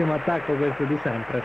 Grandissimo attacco questo di Sampras.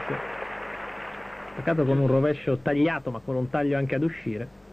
Attaccato con un rovescio tagliato ma con un taglio anche ad uscire.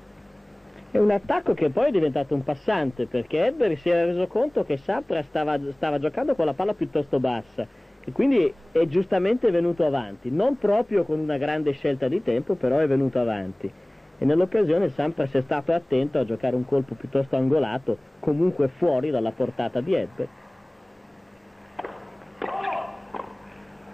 È un attacco che poi è diventato un passante perché Edbury si era reso conto che Sampras stava, stava giocando con la palla piuttosto bassa e quindi è giustamente venuto avanti. Non proprio con una grande scelta di tempo però è venuto avanti. E nell'occasione Sampras è stato attento a giocare un colpo piuttosto angolato comunque fuori dalla portata di Edbury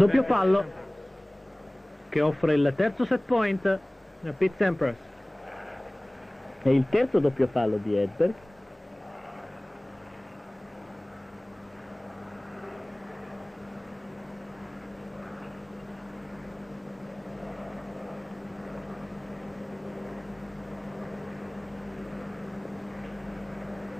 doppio fallo che offre il terzo set point a Pete Sampras. È il terzo doppio fallo di Edberg.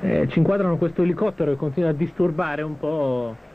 Eh, ci inquadrano questo elicottero che continua a disturbare un po'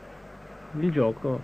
il gioco.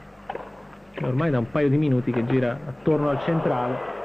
Ormai da un paio di minuti che gira attorno al centrale.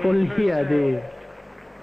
Follia di,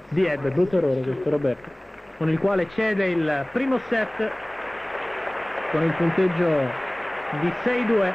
di Ed, brutto errore questo Roberto, con il quale cede il primo set con il punteggio di 6-2.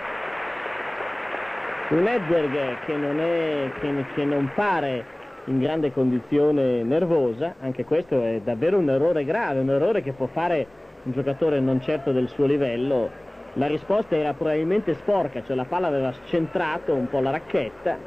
Un Edberg che non, è, che, che non pare in grande condizione nervosa, anche questo è davvero un errore grave, un errore che può fare un giocatore non certo del suo livello. La risposta era probabilmente sporca, cioè la palla aveva scentrato un po' la racchetta.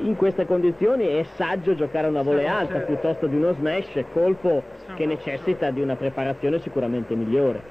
In queste condizioni è saggio giocare una volea alta piuttosto di uno smash, colpo che necessita di una preparazione sicuramente migliore.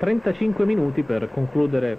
35 minuti per concludere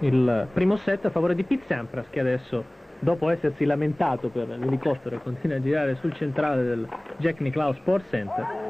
il primo set a favore di Pete Sampras che adesso dopo essersi lamentato per l'elicottero e continua a girare sul centrale del Jack Nicklaus Sport Center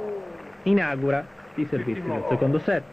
inaugura i servizi del secondo set.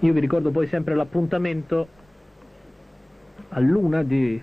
Io vi ricordo poi sempre l'appuntamento a luna di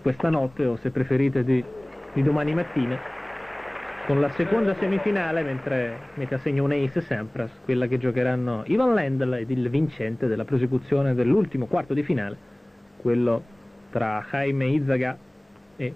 questa notte o se preferite di, di domani mattina con la seconda semifinale mentre mette a segno un ace Sampras, quella che giocheranno Ivan Lendl ed il vincente della prosecuzione dell'ultimo quarto di finale, quello tra Jaime Izaga e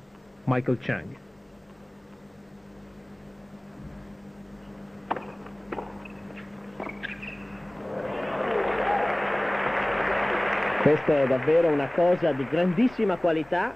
Michael Chang. Questa è davvero una cosa di grandissima qualità,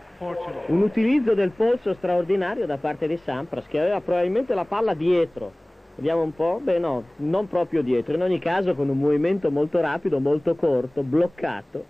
un utilizzo del polso straordinario da parte di Sampras che aveva probabilmente la palla dietro. Vediamo un po'? Beh no, non proprio dietro, in ogni caso con un movimento molto rapido, molto corto, bloccato,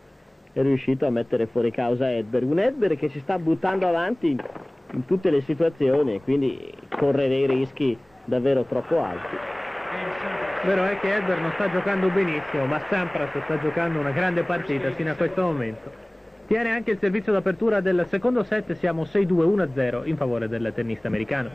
è riuscito a mettere fuori causa Edberg. Un Edberg che si sta buttando avanti in, tutte le situazioni e quindi corre dei rischi davvero troppo alti. Vero è che Edber non sta giocando benissimo, ma Sampras sta giocando una grande partita fino a questo momento. Tiene anche il servizio d'apertura del secondo set, siamo 6-2-1-0 in favore del tennista americano.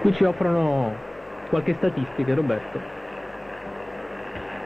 Qui ci offrono qualche statistica, Roberto.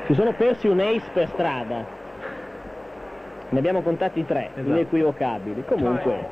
Si sono persi un ace per strada. Ne abbiamo contati tre, esatto. inequivocabili. Comunque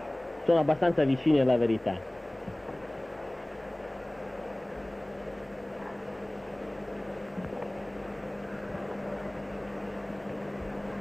sono abbastanza vicini alla verità.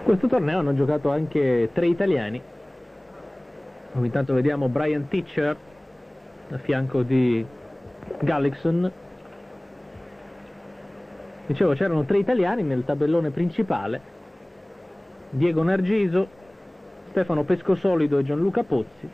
Questo torneo hanno giocato anche tre italiani. Ogni tanto vediamo Brian Teacher a fianco di Gallixon. Dicevo, c'erano tre italiani nel tabellone principale. Diego Nargiso, Stefano Pescosolido e Gianluca Pozzi.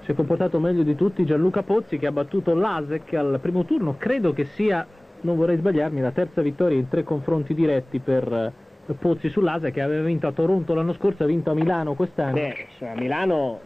Si è comportato meglio di tutti Gianluca Pozzi che ha battuto l'Asec al primo turno. Credo che sia, non vorrei sbagliarmi, la terza vittoria in tre confronti diretti per Pozzi sull'Asia che aveva vinto a Toronto l'anno scorso, ha vinto a Milano quest'anno. Beh, a Milano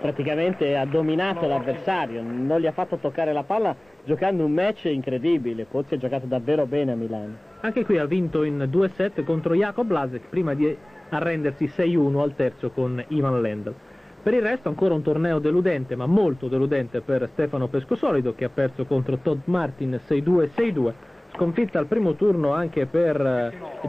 praticamente ha dominato l'avversario, non gli ha fatto toccare la palla giocando un match incredibile. Pozzi ha giocato davvero bene a Milano. Anche qui ha vinto in 2-7 contro Jakob Lasek prima di arrendersi 6-1 al terzo con Ivan Lendl. Per il resto ancora un torneo deludente, ma molto deludente per Stefano Pescosolido che ha perso contro Todd Martin 6-2-6-2 Sconfitta al primo turno anche per eh,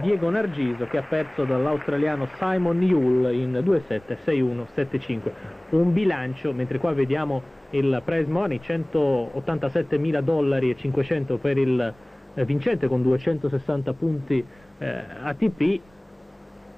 Diego Nargiso che ha perso dall'australiano Simon Yule in 2-7, 6-1, 7-5. Un bilancio, mentre qua vediamo il prize money, 187 mila dollari e 500 per il eh, vincente con 260 punti eh, ATP,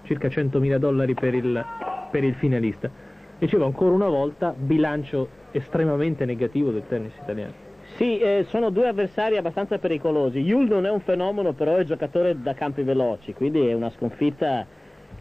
circa 100 mila dollari per il, per il finalista. Dicevo ancora una volta, bilancio estremamente negativo del tennis italiano. Sì, eh, sono due avversari abbastanza pericolosi. Yul non è un fenomeno, però è giocatore da campi veloci, quindi è una sconfitta,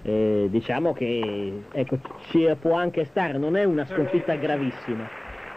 eh, diciamo che ecco, ci può anche stare, non è una sconfitta gravissima.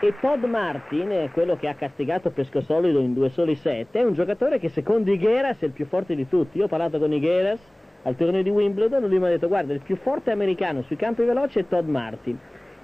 E Todd Martin, quello che ha castigato Pesco Solido in due soli set, è un giocatore che secondo Igueras è il più forte di tutti. Io ho parlato con Igueras al torneo di Wimbledon e lui mi ha detto guarda il più forte americano sui campi veloci è Todd Martin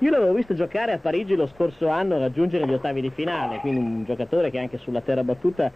io l'avevo visto giocare a Parigi lo scorso anno, raggiungere gli ottavi di finale, quindi un giocatore che anche sulla terra battuta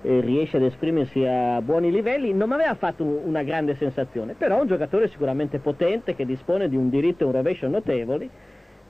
eh, riesce ad esprimersi a buoni livelli, non mi aveva fatto una grande sensazione, però un giocatore sicuramente potente che dispone di un diritto e un rovescio notevoli.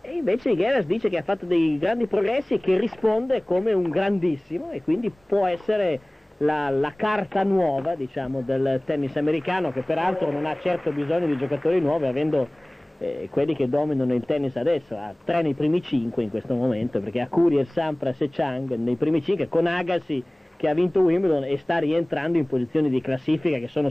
E invece Igueras dice che ha fatto dei grandi progressi e che risponde come un grandissimo e quindi può essere la, la, carta nuova diciamo, del tennis americano che peraltro non ha certo bisogno di giocatori nuovi avendo eh, quelli che dominano il tennis adesso, ha tre nei primi cinque in questo momento perché ha Courier, Sampras e Chang nei primi cinque con Agassi che ha vinto Wimbledon e sta rientrando in posizioni di classifica che sono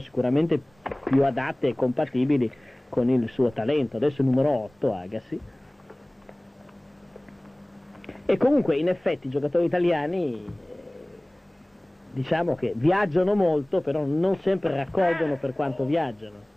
sicuramente più adatte e compatibili con il suo talento. Adesso numero 8 Agassi. E comunque in effetti i giocatori italiani diciamo che viaggiano molto, però non sempre raccolgono per quanto viaggiano.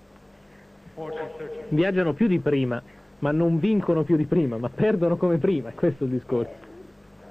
Viaggiano più di prima, ma non vincono più di prima, ma perdono come prima, è questo il discorso.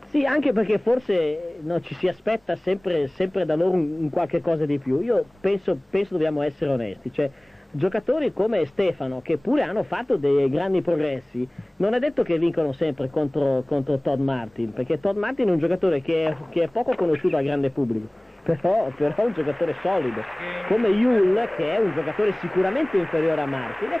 Sì, anche perché forse no, ci si aspetta sempre, sempre, da loro un, un qualche cosa di più. Io penso, penso dobbiamo essere onesti, cioè giocatori come Stefano, che pure hanno fatto dei grandi progressi, non è detto che vincono sempre contro, contro Todd Martin, perché Todd Martin è un giocatore che è, che è poco conosciuto al grande pubblico, però, però, è un giocatore solido, come Yul, che è un giocatore sicuramente inferiore a Martin, è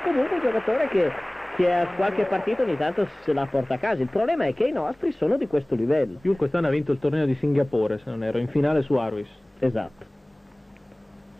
comunque un giocatore che, che a qualche partita ogni tanto se la porta a casa. Il problema è che i nostri sono di questo livello. Yul quest'anno ha vinto il torneo di Singapore, se non ero, in finale su Arwis. Esatto.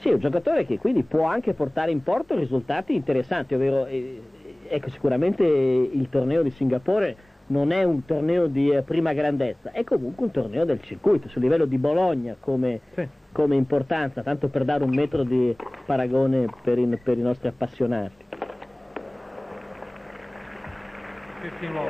Sì, un giocatore che quindi può anche portare in porto risultati interessanti, ovvero eh, ecco, sicuramente il torneo di Singapore non è un torneo di eh, prima grandezza, è comunque un torneo del circuito, sul livello di Bologna come, sì. come importanza, tanto per dare un metro di paragone per, in, per i nostri appassionati.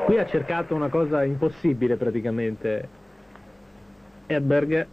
Qui ha cercato una cosa impossibile praticamente. Edberg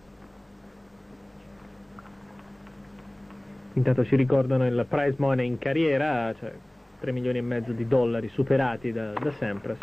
Intanto ci ricordano il prize money in carriera, cioè 3 milioni e mezzo di dollari superati da, da Sampras,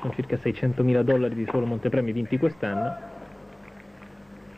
sono circa 600 mila dollari di solo montepremi vinti quest'anno.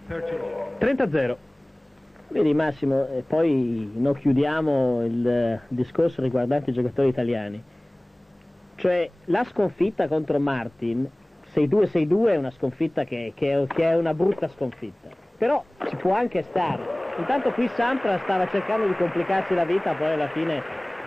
30-0. Vedi Massimo, e poi non chiudiamo il discorso riguardante i giocatori italiani. Cioè la sconfitta contro Martin, 6-2-6-2 è una sconfitta che, che, che è una brutta sconfitta, però ci può anche stare Intanto qui Sampra stava cercando di complicarsi la vita, poi alla fine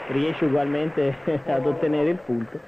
riesce ugualmente ad ottenere il punto.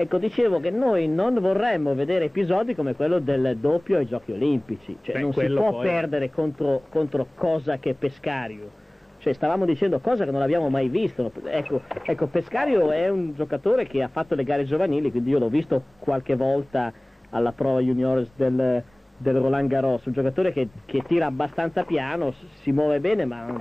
Ecco, dicevo che noi non vorremmo vedere episodi come quello del doppio ai giochi olimpici, cioè Beh, non si può poi... perdere contro, contro cosa che Pescario. Cioè, stavamo dicendo cosa che non abbiamo mai visto. Ecco, ecco, Pescario è un giocatore che ha fatto le gare giovanili, quindi io l'ho visto qualche volta alla prova juniors del, del Roland Garros, un giocatore che, che, tira abbastanza piano, si muove bene ma è un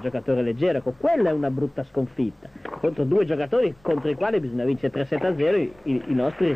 giocatore leggero, ecco, quella è una brutta sconfitta, contro due giocatori contro i quali bisogna vincere 3-7-0, i, i nostri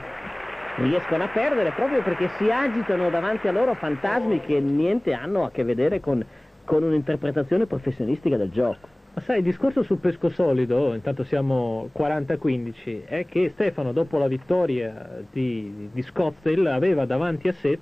riescono a perdere proprio perché si agitano davanti a loro fantasmi che niente hanno a che vedere con, con un'interpretazione professionistica del gioco. Ma sai, il discorso sul pesco solido, intanto siamo 40-15, è che Stefano dopo la vittoria di, di Scottsdale aveva davanti a sé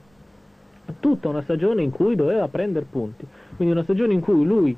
tutta una stagione in cui doveva prendere punti, quindi una stagione in cui lui,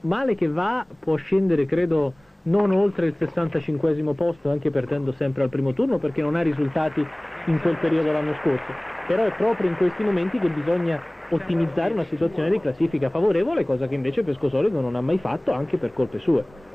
male che va, può scendere credo non oltre il 65 posto, anche perdendo sempre al primo turno perché non ha risultati in quel periodo l'anno scorso, però è proprio in questi momenti che bisogna ottimizzare una situazione di classifica favorevole, cosa che invece Pesco Solido non ha mai fatto anche per colpe sue.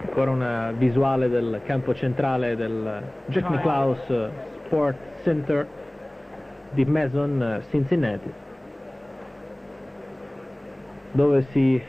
Ancora una visuale del campo centrale del Jack Nicklaus Sport Center di Mason eh, Cincinnati dove si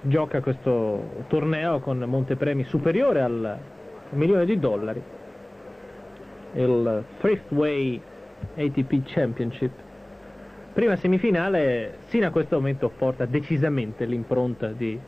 gioca questo torneo con montepremi superiore al milione di dollari il Thriftway ATP Championship. Prima semifinale sino a questo momento porta decisamente l'impronta di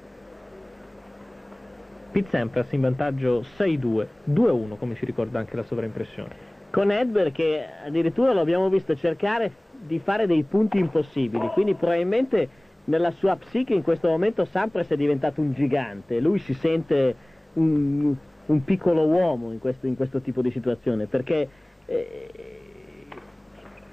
Pete Sampras in vantaggio 6-2 2-1 come ci ricorda anche la sovraimpressione con Edber che addirittura lo abbiamo visto cercare di fare dei punti impossibili, quindi probabilmente nella sua psiche in questo momento Sampras è diventato un gigante, lui si sente un, un piccolo uomo in questo, in questo, tipo di situazione, perché eh,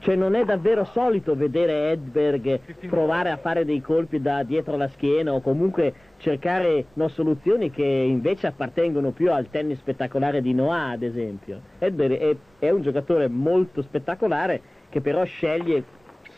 cioè non è davvero solito vedere Edberg provare a fare dei colpi da dietro la schiena o comunque cercare no, soluzioni che invece appartengono più al tennis spettacolare di Noah ad esempio. Edberg è, è un giocatore molto spettacolare che però sceglie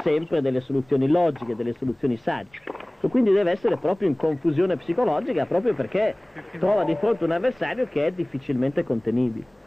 sempre delle soluzioni logiche, delle soluzioni sagge. Quindi deve essere proprio in confusione psicologica proprio perché trova di fronte un avversario che è difficilmente contenibile.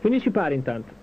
Quindi ci pare intanto.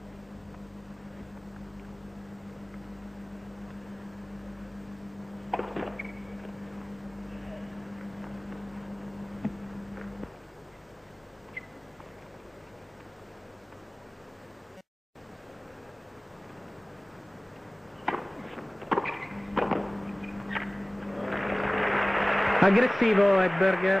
Aggressivo Edberg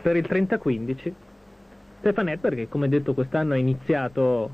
per il 30-15. Stefan Edberg che come detto quest'anno ha iniziato,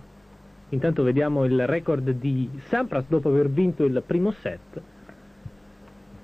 intanto vediamo il record di Sampras dopo aver vinto il primo set,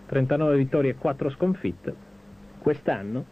39 vittorie e 4 sconfitte quest'anno.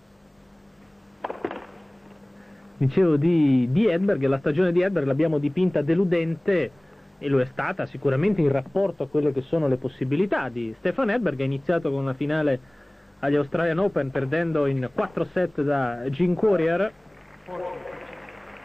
Dicevo di, di Edberg, la stagione di Edberg l'abbiamo dipinta deludente e lo è stata sicuramente in rapporto a quelle che sono le possibilità di Stefan Edberg, ha iniziato con una finale agli Australian Open perdendo in 4 set da Gene Courier,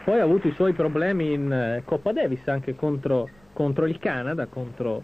poi ha avuto i suoi problemi in eh, Coppa Davis anche contro, contro il Canada, contro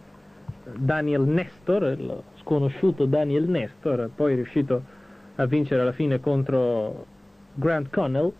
Daniel Nestor, lo sconosciuto Daniel Nestor, poi è riuscito a vincere alla fine contro Grant Connell,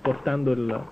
portando il,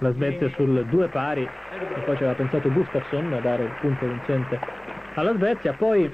la Svezia sul due pari. E poi ci aveva pensato Gustafsson a dare il punto vincente alla Svezia, poi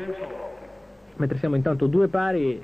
mentre siamo intanto due pari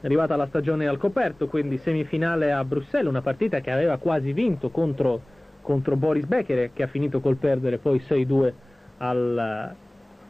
è arrivata la stagione al coperto, quindi semifinale a Bruxelles, una partita che aveva quasi vinto contro, contro Boris Becker che ha finito col perdere poi 6-2 al,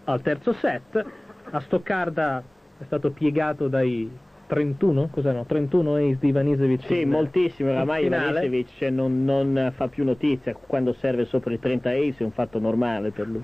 al terzo set, a Stoccarda è stato piegato dai 31, cos'erano? 31 ace di Ivanisevic. Sì, moltissimo, oramai Ivanisevic cioè, non, non, fa più notizia, quando serve sopra i 30 ace è un fatto normale per lui.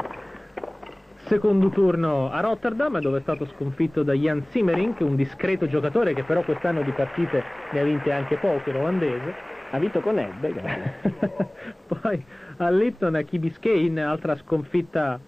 Secondo turno a Rotterdam dove è stato sconfitto da Jan Simmering, un discreto giocatore che però quest'anno di partite ne ha vinte anche poche, olandese. Ha vinto con Ebbe. Poi a Lipton a Key Biscayne, altra sconfitta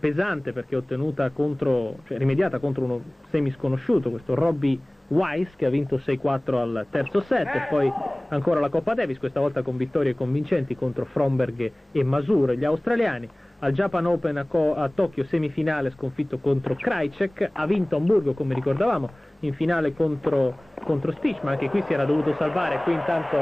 pesante perché ottenuta contro, cioè rimediata contro uno semisconosciuto, questo Robbie Weiss che ha vinto 6-4 al terzo set poi ancora la Coppa Davis, questa volta con vittorie convincenti contro Fromberg e Masur, gli australiani. Al Japan Open a, a Tokyo semifinale sconfitto contro Krajcek, ha vinto Hamburgo come ricordavamo in finale contro, contro Stich, ma anche qui si era dovuto salvare, qui intanto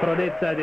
prodezza di,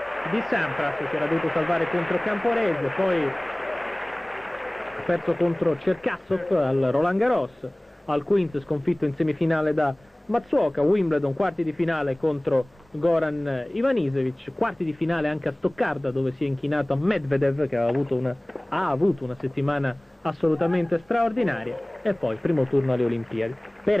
di Sampras si era dovuto salvare contro Camporese, poi ha perso contro Cercassov al Roland Garros al Queens sconfitto in semifinale da Matsuoka, Wimbledon quarti di finale contro Goran Ivanisevic, quarti di finale anche a Stoccarda dove si è inchinato a Medvedev che avuto una, ha avuto una settimana assolutamente straordinaria e poi primo turno alle Olimpiadi. Per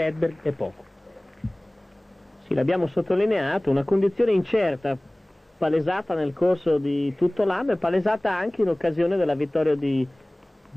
Edberg è poco. Sì, l'abbiamo sottolineato, una condizione incerta, palesata nel corso di tutto l'anno e palesata anche in occasione della vittoria di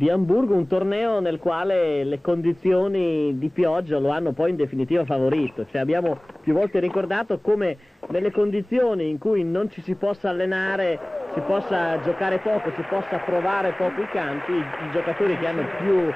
di Hamburgo, un torneo nel quale le condizioni di pioggia lo hanno poi in definitiva favorito, cioè abbiamo più volte ricordato come nelle condizioni in cui non ci si possa allenare, si possa giocare poco, si possa provare poco i campi, i, giocatori che hanno più,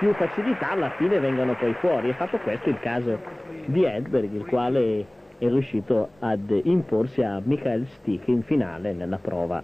più facilità alla fine vengono poi fuori. È fatto questo il caso di Edberg, il quale è riuscito ad imporsi a Michael Stick in finale nella prova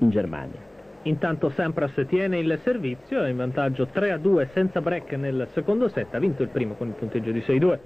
in Germania. Intanto Sampras tiene il servizio, è in vantaggio 3 a 2 senza break nel secondo set, ha vinto il primo con il punteggio di 6-2.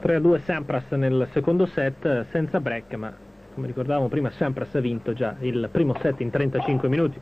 3 a 2 Sampras nel secondo set senza break, ma come ricordavamo prima Sampras ha vinto già il primo set in 35 minuti.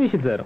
15-0.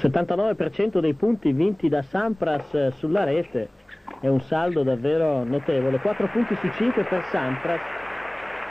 ...79% dei punti vinti da Sampras sulla rete è un saldo davvero notevole, 4 punti su 5 per Sampras,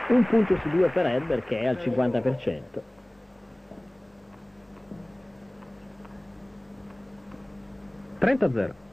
un punto su 2 per Edber che è al 50%. Trenta zero.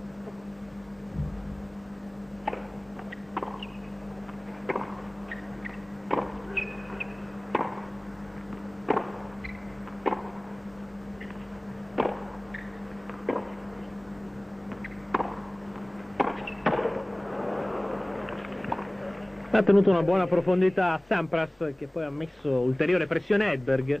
Ha tenuto una buona profondità a Sampras che poi ha messo ulteriore pressione Edberg.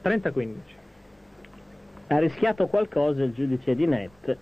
30-15. Ha rischiato qualcosa il giudice di net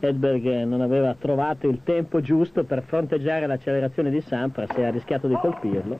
Edberg non aveva trovato il tempo giusto per fronteggiare l'accelerazione di Sampras e ha rischiato di colpirlo.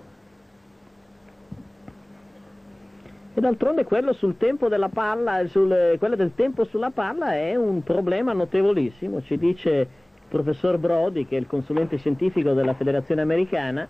E d'altronde quello sul tempo della palla, sul, quello del tempo sulla palla è un problema notevolissimo, ci dice professor Brody, che è il consulente scientifico della Federazione Americana,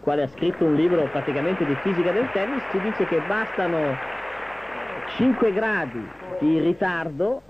quale ha scritto un libro praticamente di fisica del tennis, ci dice che bastano 5 gradi di ritardo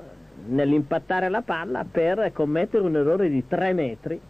nell'impattare la palla per commettere un errore di 3 metri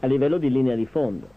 a livello di linea di fondo.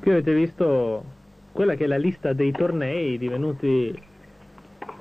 Qui avete visto quella che è la lista dei tornei divenuti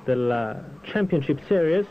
della Championship Series,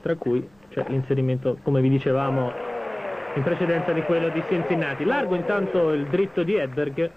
tra cui c'è l'inserimento, come vi dicevamo, in precedenza di quello di Cincinnati. Largo intanto il dritto di Edberg,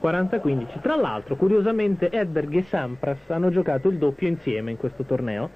40-15. Tra l'altro, curiosamente, Edberg e Sampras hanno giocato il doppio insieme in questo torneo,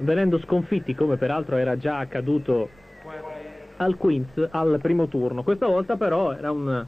venendo sconfitti, come peraltro era già accaduto al Queens al primo turno. Questa volta però era un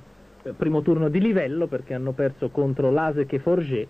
primo turno di livello perché hanno perso contro Lasek e Forget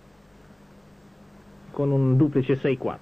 con un duplice 6-4.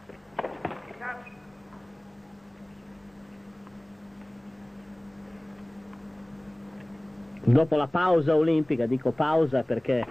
Dopo la pausa olimpica, dico pausa perché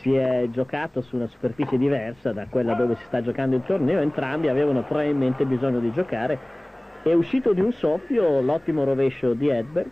si è giocato su una superficie diversa da quella dove si sta giocando il torneo, entrambi avevano probabilmente bisogno di giocare è uscito di un soffio l'ottimo rovescio di Edberg.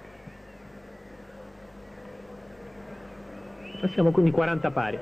Siamo quindi 40 pari.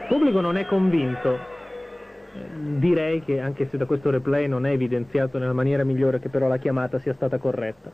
Il pubblico non è convinto. Direi che anche se da questo replay non è evidenziato nella maniera migliore che però la chiamata sia stata corretta.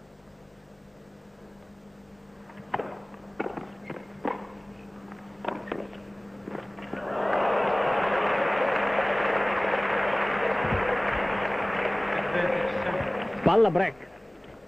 Palla break,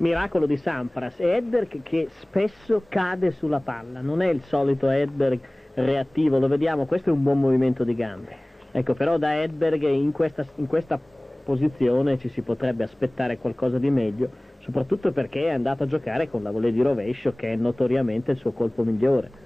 miracolo di Sampras. È Edberg che spesso cade sulla palla, non è il solito Edberg reattivo, lo vediamo, questo è un buon movimento di gambe. Ecco, però da Edberg in questa, in questa posizione ci si potrebbe aspettare qualcosa di meglio, soprattutto perché è andato a giocare con la volée di rovescio che è notoriamente il suo colpo migliore.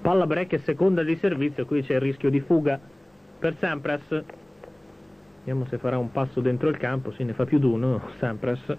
Palla break e seconda di servizio, qui c'è il rischio di fuga per Sampras. Vediamo se farà un passo dentro il campo, sì ne fa più di uno Sampras.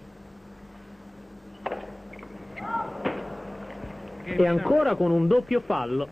E ancora con un doppio fallo.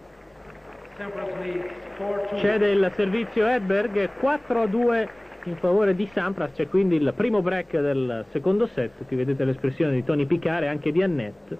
Cede il servizio Edberg, 4 a 2 in favore di Sampras, c'è quindi il primo break del secondo set, qui vedete l'espressione di Tony Picare e anche di Annette.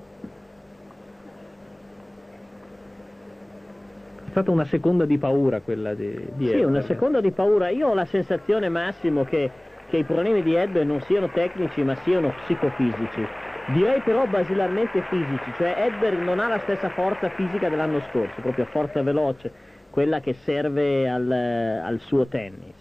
Stata una seconda di paura quella di, di Sì, una seconda di paura. Io ho la sensazione, Massimo, che, che i problemi di Edberg non siano tecnici ma siano psicofisici. Direi però basilarmente fisici, cioè Edberg non ha la stessa forza fisica dell'anno scorso, proprio forza veloce, quella che serve al, al suo tennis.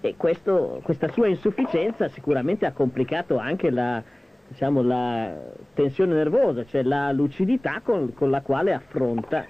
E questo, questa sua insufficienza sicuramente ha complicato anche la, diciamo, la tensione nervosa, cioè la lucidità con, con la quale affronta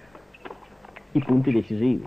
i punti decisivi.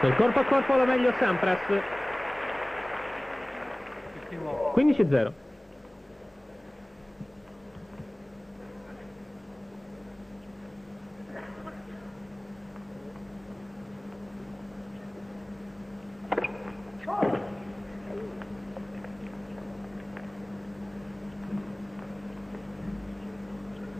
Per corpo a corpo la meglio Sampras. 15-0.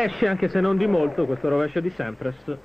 Esce anche se non di molto questo rovescio di Sampras.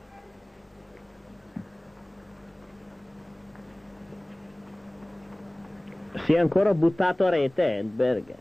Si è ancora buttato a rete Edberg.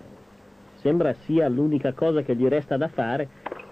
Sembra sia l'unica cosa che gli resta da fare,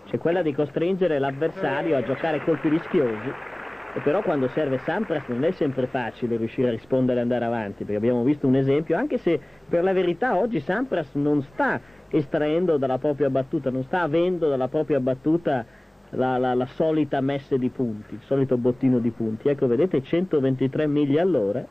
c'è quella di costringere l'avversario a giocare colpi rischiosi. Però quando serve Sampras non è sempre facile riuscire a rispondere e andare avanti, perché abbiamo visto un esempio, anche se per la verità oggi Sampras non sta estraendo dalla propria battuta, non sta avendo dalla propria battuta la, la, la solita messe di punti, il solito bottino di punti. Ecco, vedete 123 miglia all'ora.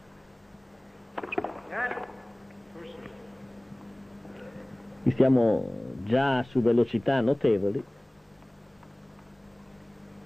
Stiamo già su velocità notevoli.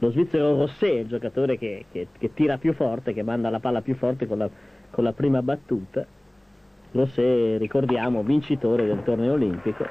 Lo svizzero Rossé, il giocatore che, che, che, tira più forte, che manda la palla più forte con la, con la prima battuta. Rossé, ricordiamo, vincitore del torneo olimpico.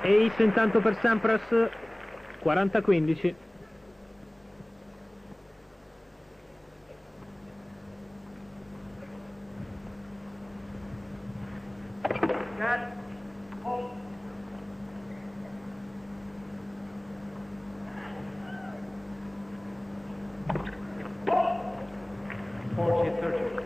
Ace intanto per Sampras, 40-15.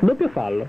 Doppio fallo.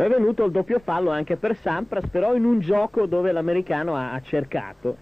È venuto il doppio fallo anche per Sampras, però in un gioco dove l'americano ha, cercato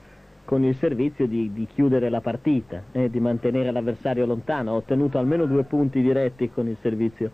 con il servizio di, di chiudere la partita, eh, di mantenere l'avversario lontano. Ha ottenuto almeno due punti diretti con il servizio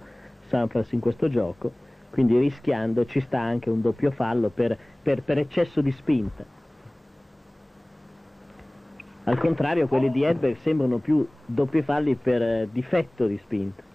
Sampras in questo gioco, quindi rischiando ci sta anche un doppio fallo per, per, per eccesso di spinta. Al contrario, quelli di Edberg sembrano più doppi falli per eh, difetto di spinta.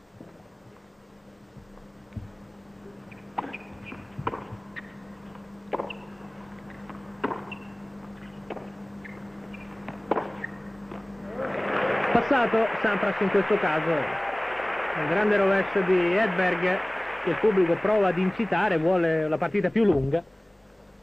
Passato Sampras in questo caso, un grande rovescio di Edberg che il pubblico prova ad incitare, vuole la partita più lunga.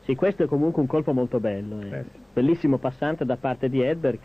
Sì, questo è comunque un colpo molto bello. Eh. Eh sì. Bellissimo passante da parte di Edberg.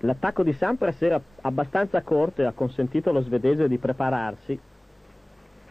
L'attacco di Sampras era abbastanza corto e ha consentito allo svedese di prepararsi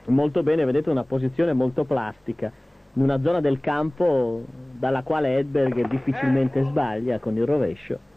molto bene, vedete una posizione molto plastica, in una zona del campo dalla quale Edberg difficilmente sbaglia con il rovescio.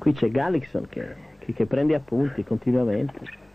Qui c'è Gallixon che, che, che prende appunti continuamente.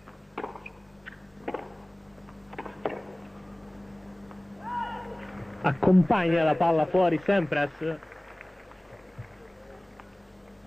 accompagna la palla fuori Sempras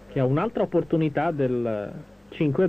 che ha un'altra opportunità del 5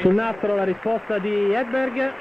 sul nastro la risposta di Edberg.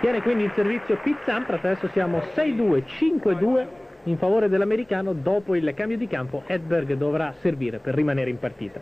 Tiene quindi il servizio Pete Sampras. Adesso siamo 6-2 5-2 in favore dell'americano, dopo il cambio di campo Edberg dovrà servire per rimanere in partita.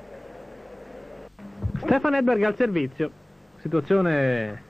Stefan Edberg al servizio, situazione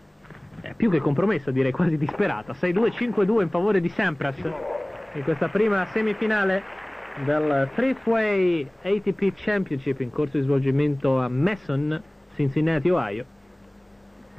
più che compromessa, direi quasi disperata, 6-2-5-2 in favore di Sampras in questa prima semifinale del Thrift Way ATP Championship in corso di svolgimento a Mason, Cincinnati, Ohio.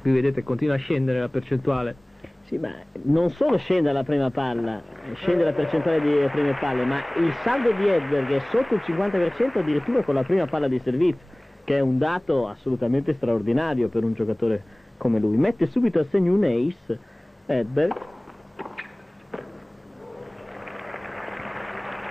Qui vedete continua a scendere la percentuale sì, ma non solo scende la prima palla, scende la percentuale di prime palle, ma il saldo di Edberg è sotto il 50% addirittura con la prima palla di servizio, che è un dato assolutamente straordinario per un giocatore come lui. Mette subito a segno un ace, Edberg.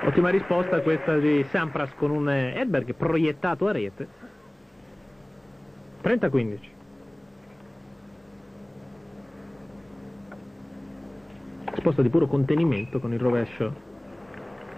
Ottima risposta questa di Sampras con un Edberg proiettato a rete. 30-15. risposta di puro contenimento con il rovescio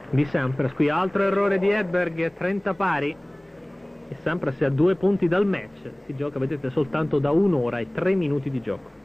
di Sampras. Qui altro errore di Edberg, 30 pari. E Sampras è a due punti dal match. Si gioca, vedete, soltanto da un'ora e tre minuti di gioco.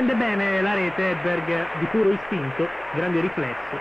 Difende bene la rete Edberg di puro istinto, grande riflesso.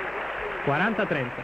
40-30.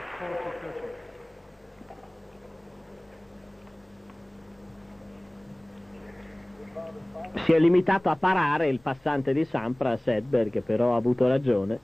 Si è limitato a parare il passante di Sampras, Sedberg, però ha avuto ragione.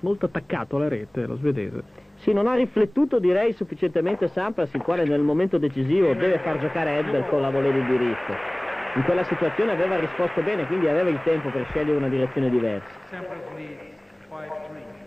Molto attaccato alla rete, lo svedese. Sì, non ha riflettuto direi sufficientemente Sampras, il quale nel momento decisivo deve far giocare Edberg con la volée di diritto. In quella situazione aveva risposto bene, quindi aveva il tempo per scegliere una direzione diversa.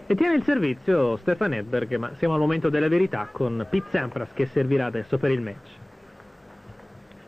E tiene il servizio Stefan Edberg, ma siamo al momento della verità con Pete Sampras che servirà adesso per il match.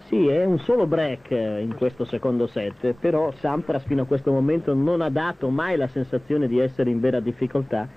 Sì, è un solo break eh, in questo secondo set, però Sampras fino a questo momento non ha dato mai la sensazione di essere in vera difficoltà,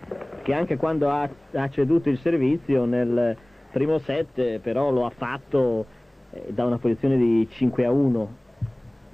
che anche quando ha, ha ceduto il servizio nel primo set eh, però lo ha fatto eh, da una posizione di 5 a 1,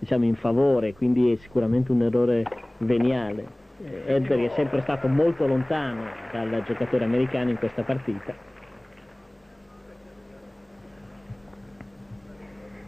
diciamo in favore, quindi è sicuramente un errore veniale. Edberg è sempre stato molto lontano dal giocatore americano in questa partita.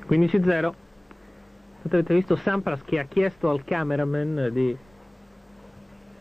15-0. Avete visto Sampras che ha chiesto al cameraman di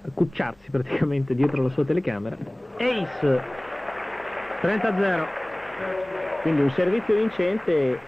accucciarsi praticamente dietro la sua telecamera. Ace 30-0. Quindi un servizio vincente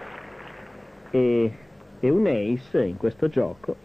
e, e un ace in questo gioco.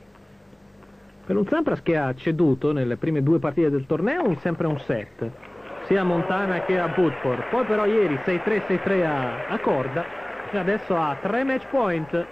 Per un Sampras che ha ceduto nelle prime due partite del torneo sempre un set, sia a Montana che a Woodford. Poi però ieri 6-3-6-3 a, a Corda e adesso ha tre match point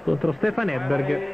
contro Stefan Edberg.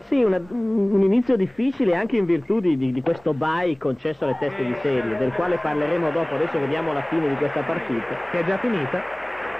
Sì, una, un inizio difficile anche in virtù di, di, di questo bye concesso alle teste di serie, del quale parleremo dopo, adesso vediamo la fine di questa partita. Che è già finita.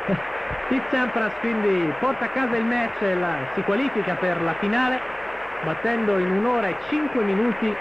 Pete Sampras quindi porta a casa il match e la, si qualifica per la finale battendo in un'ora e 5 minuti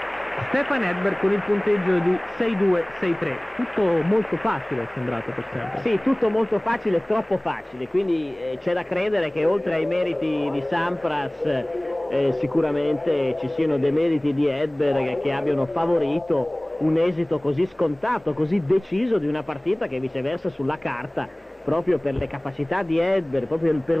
Stefan Edberg con il punteggio di 6-2-6-3. Tutto molto facile è sembrato per sempre. Sì, tutto molto facile, troppo facile, quindi eh, c'è da credere che oltre ai meriti di Sampras eh, sicuramente ci siano dei meriti di Edberg che abbiano favorito un esito così scontato, così deciso di una partita che viceversa sulla carta proprio per le capacità di Edberg, proprio per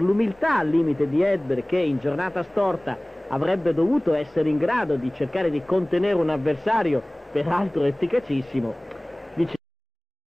l'umiltà al limite di Edberg che in giornata storta avrebbe dovuto essere in grado di cercare di contenere un avversario peraltro efficacissimo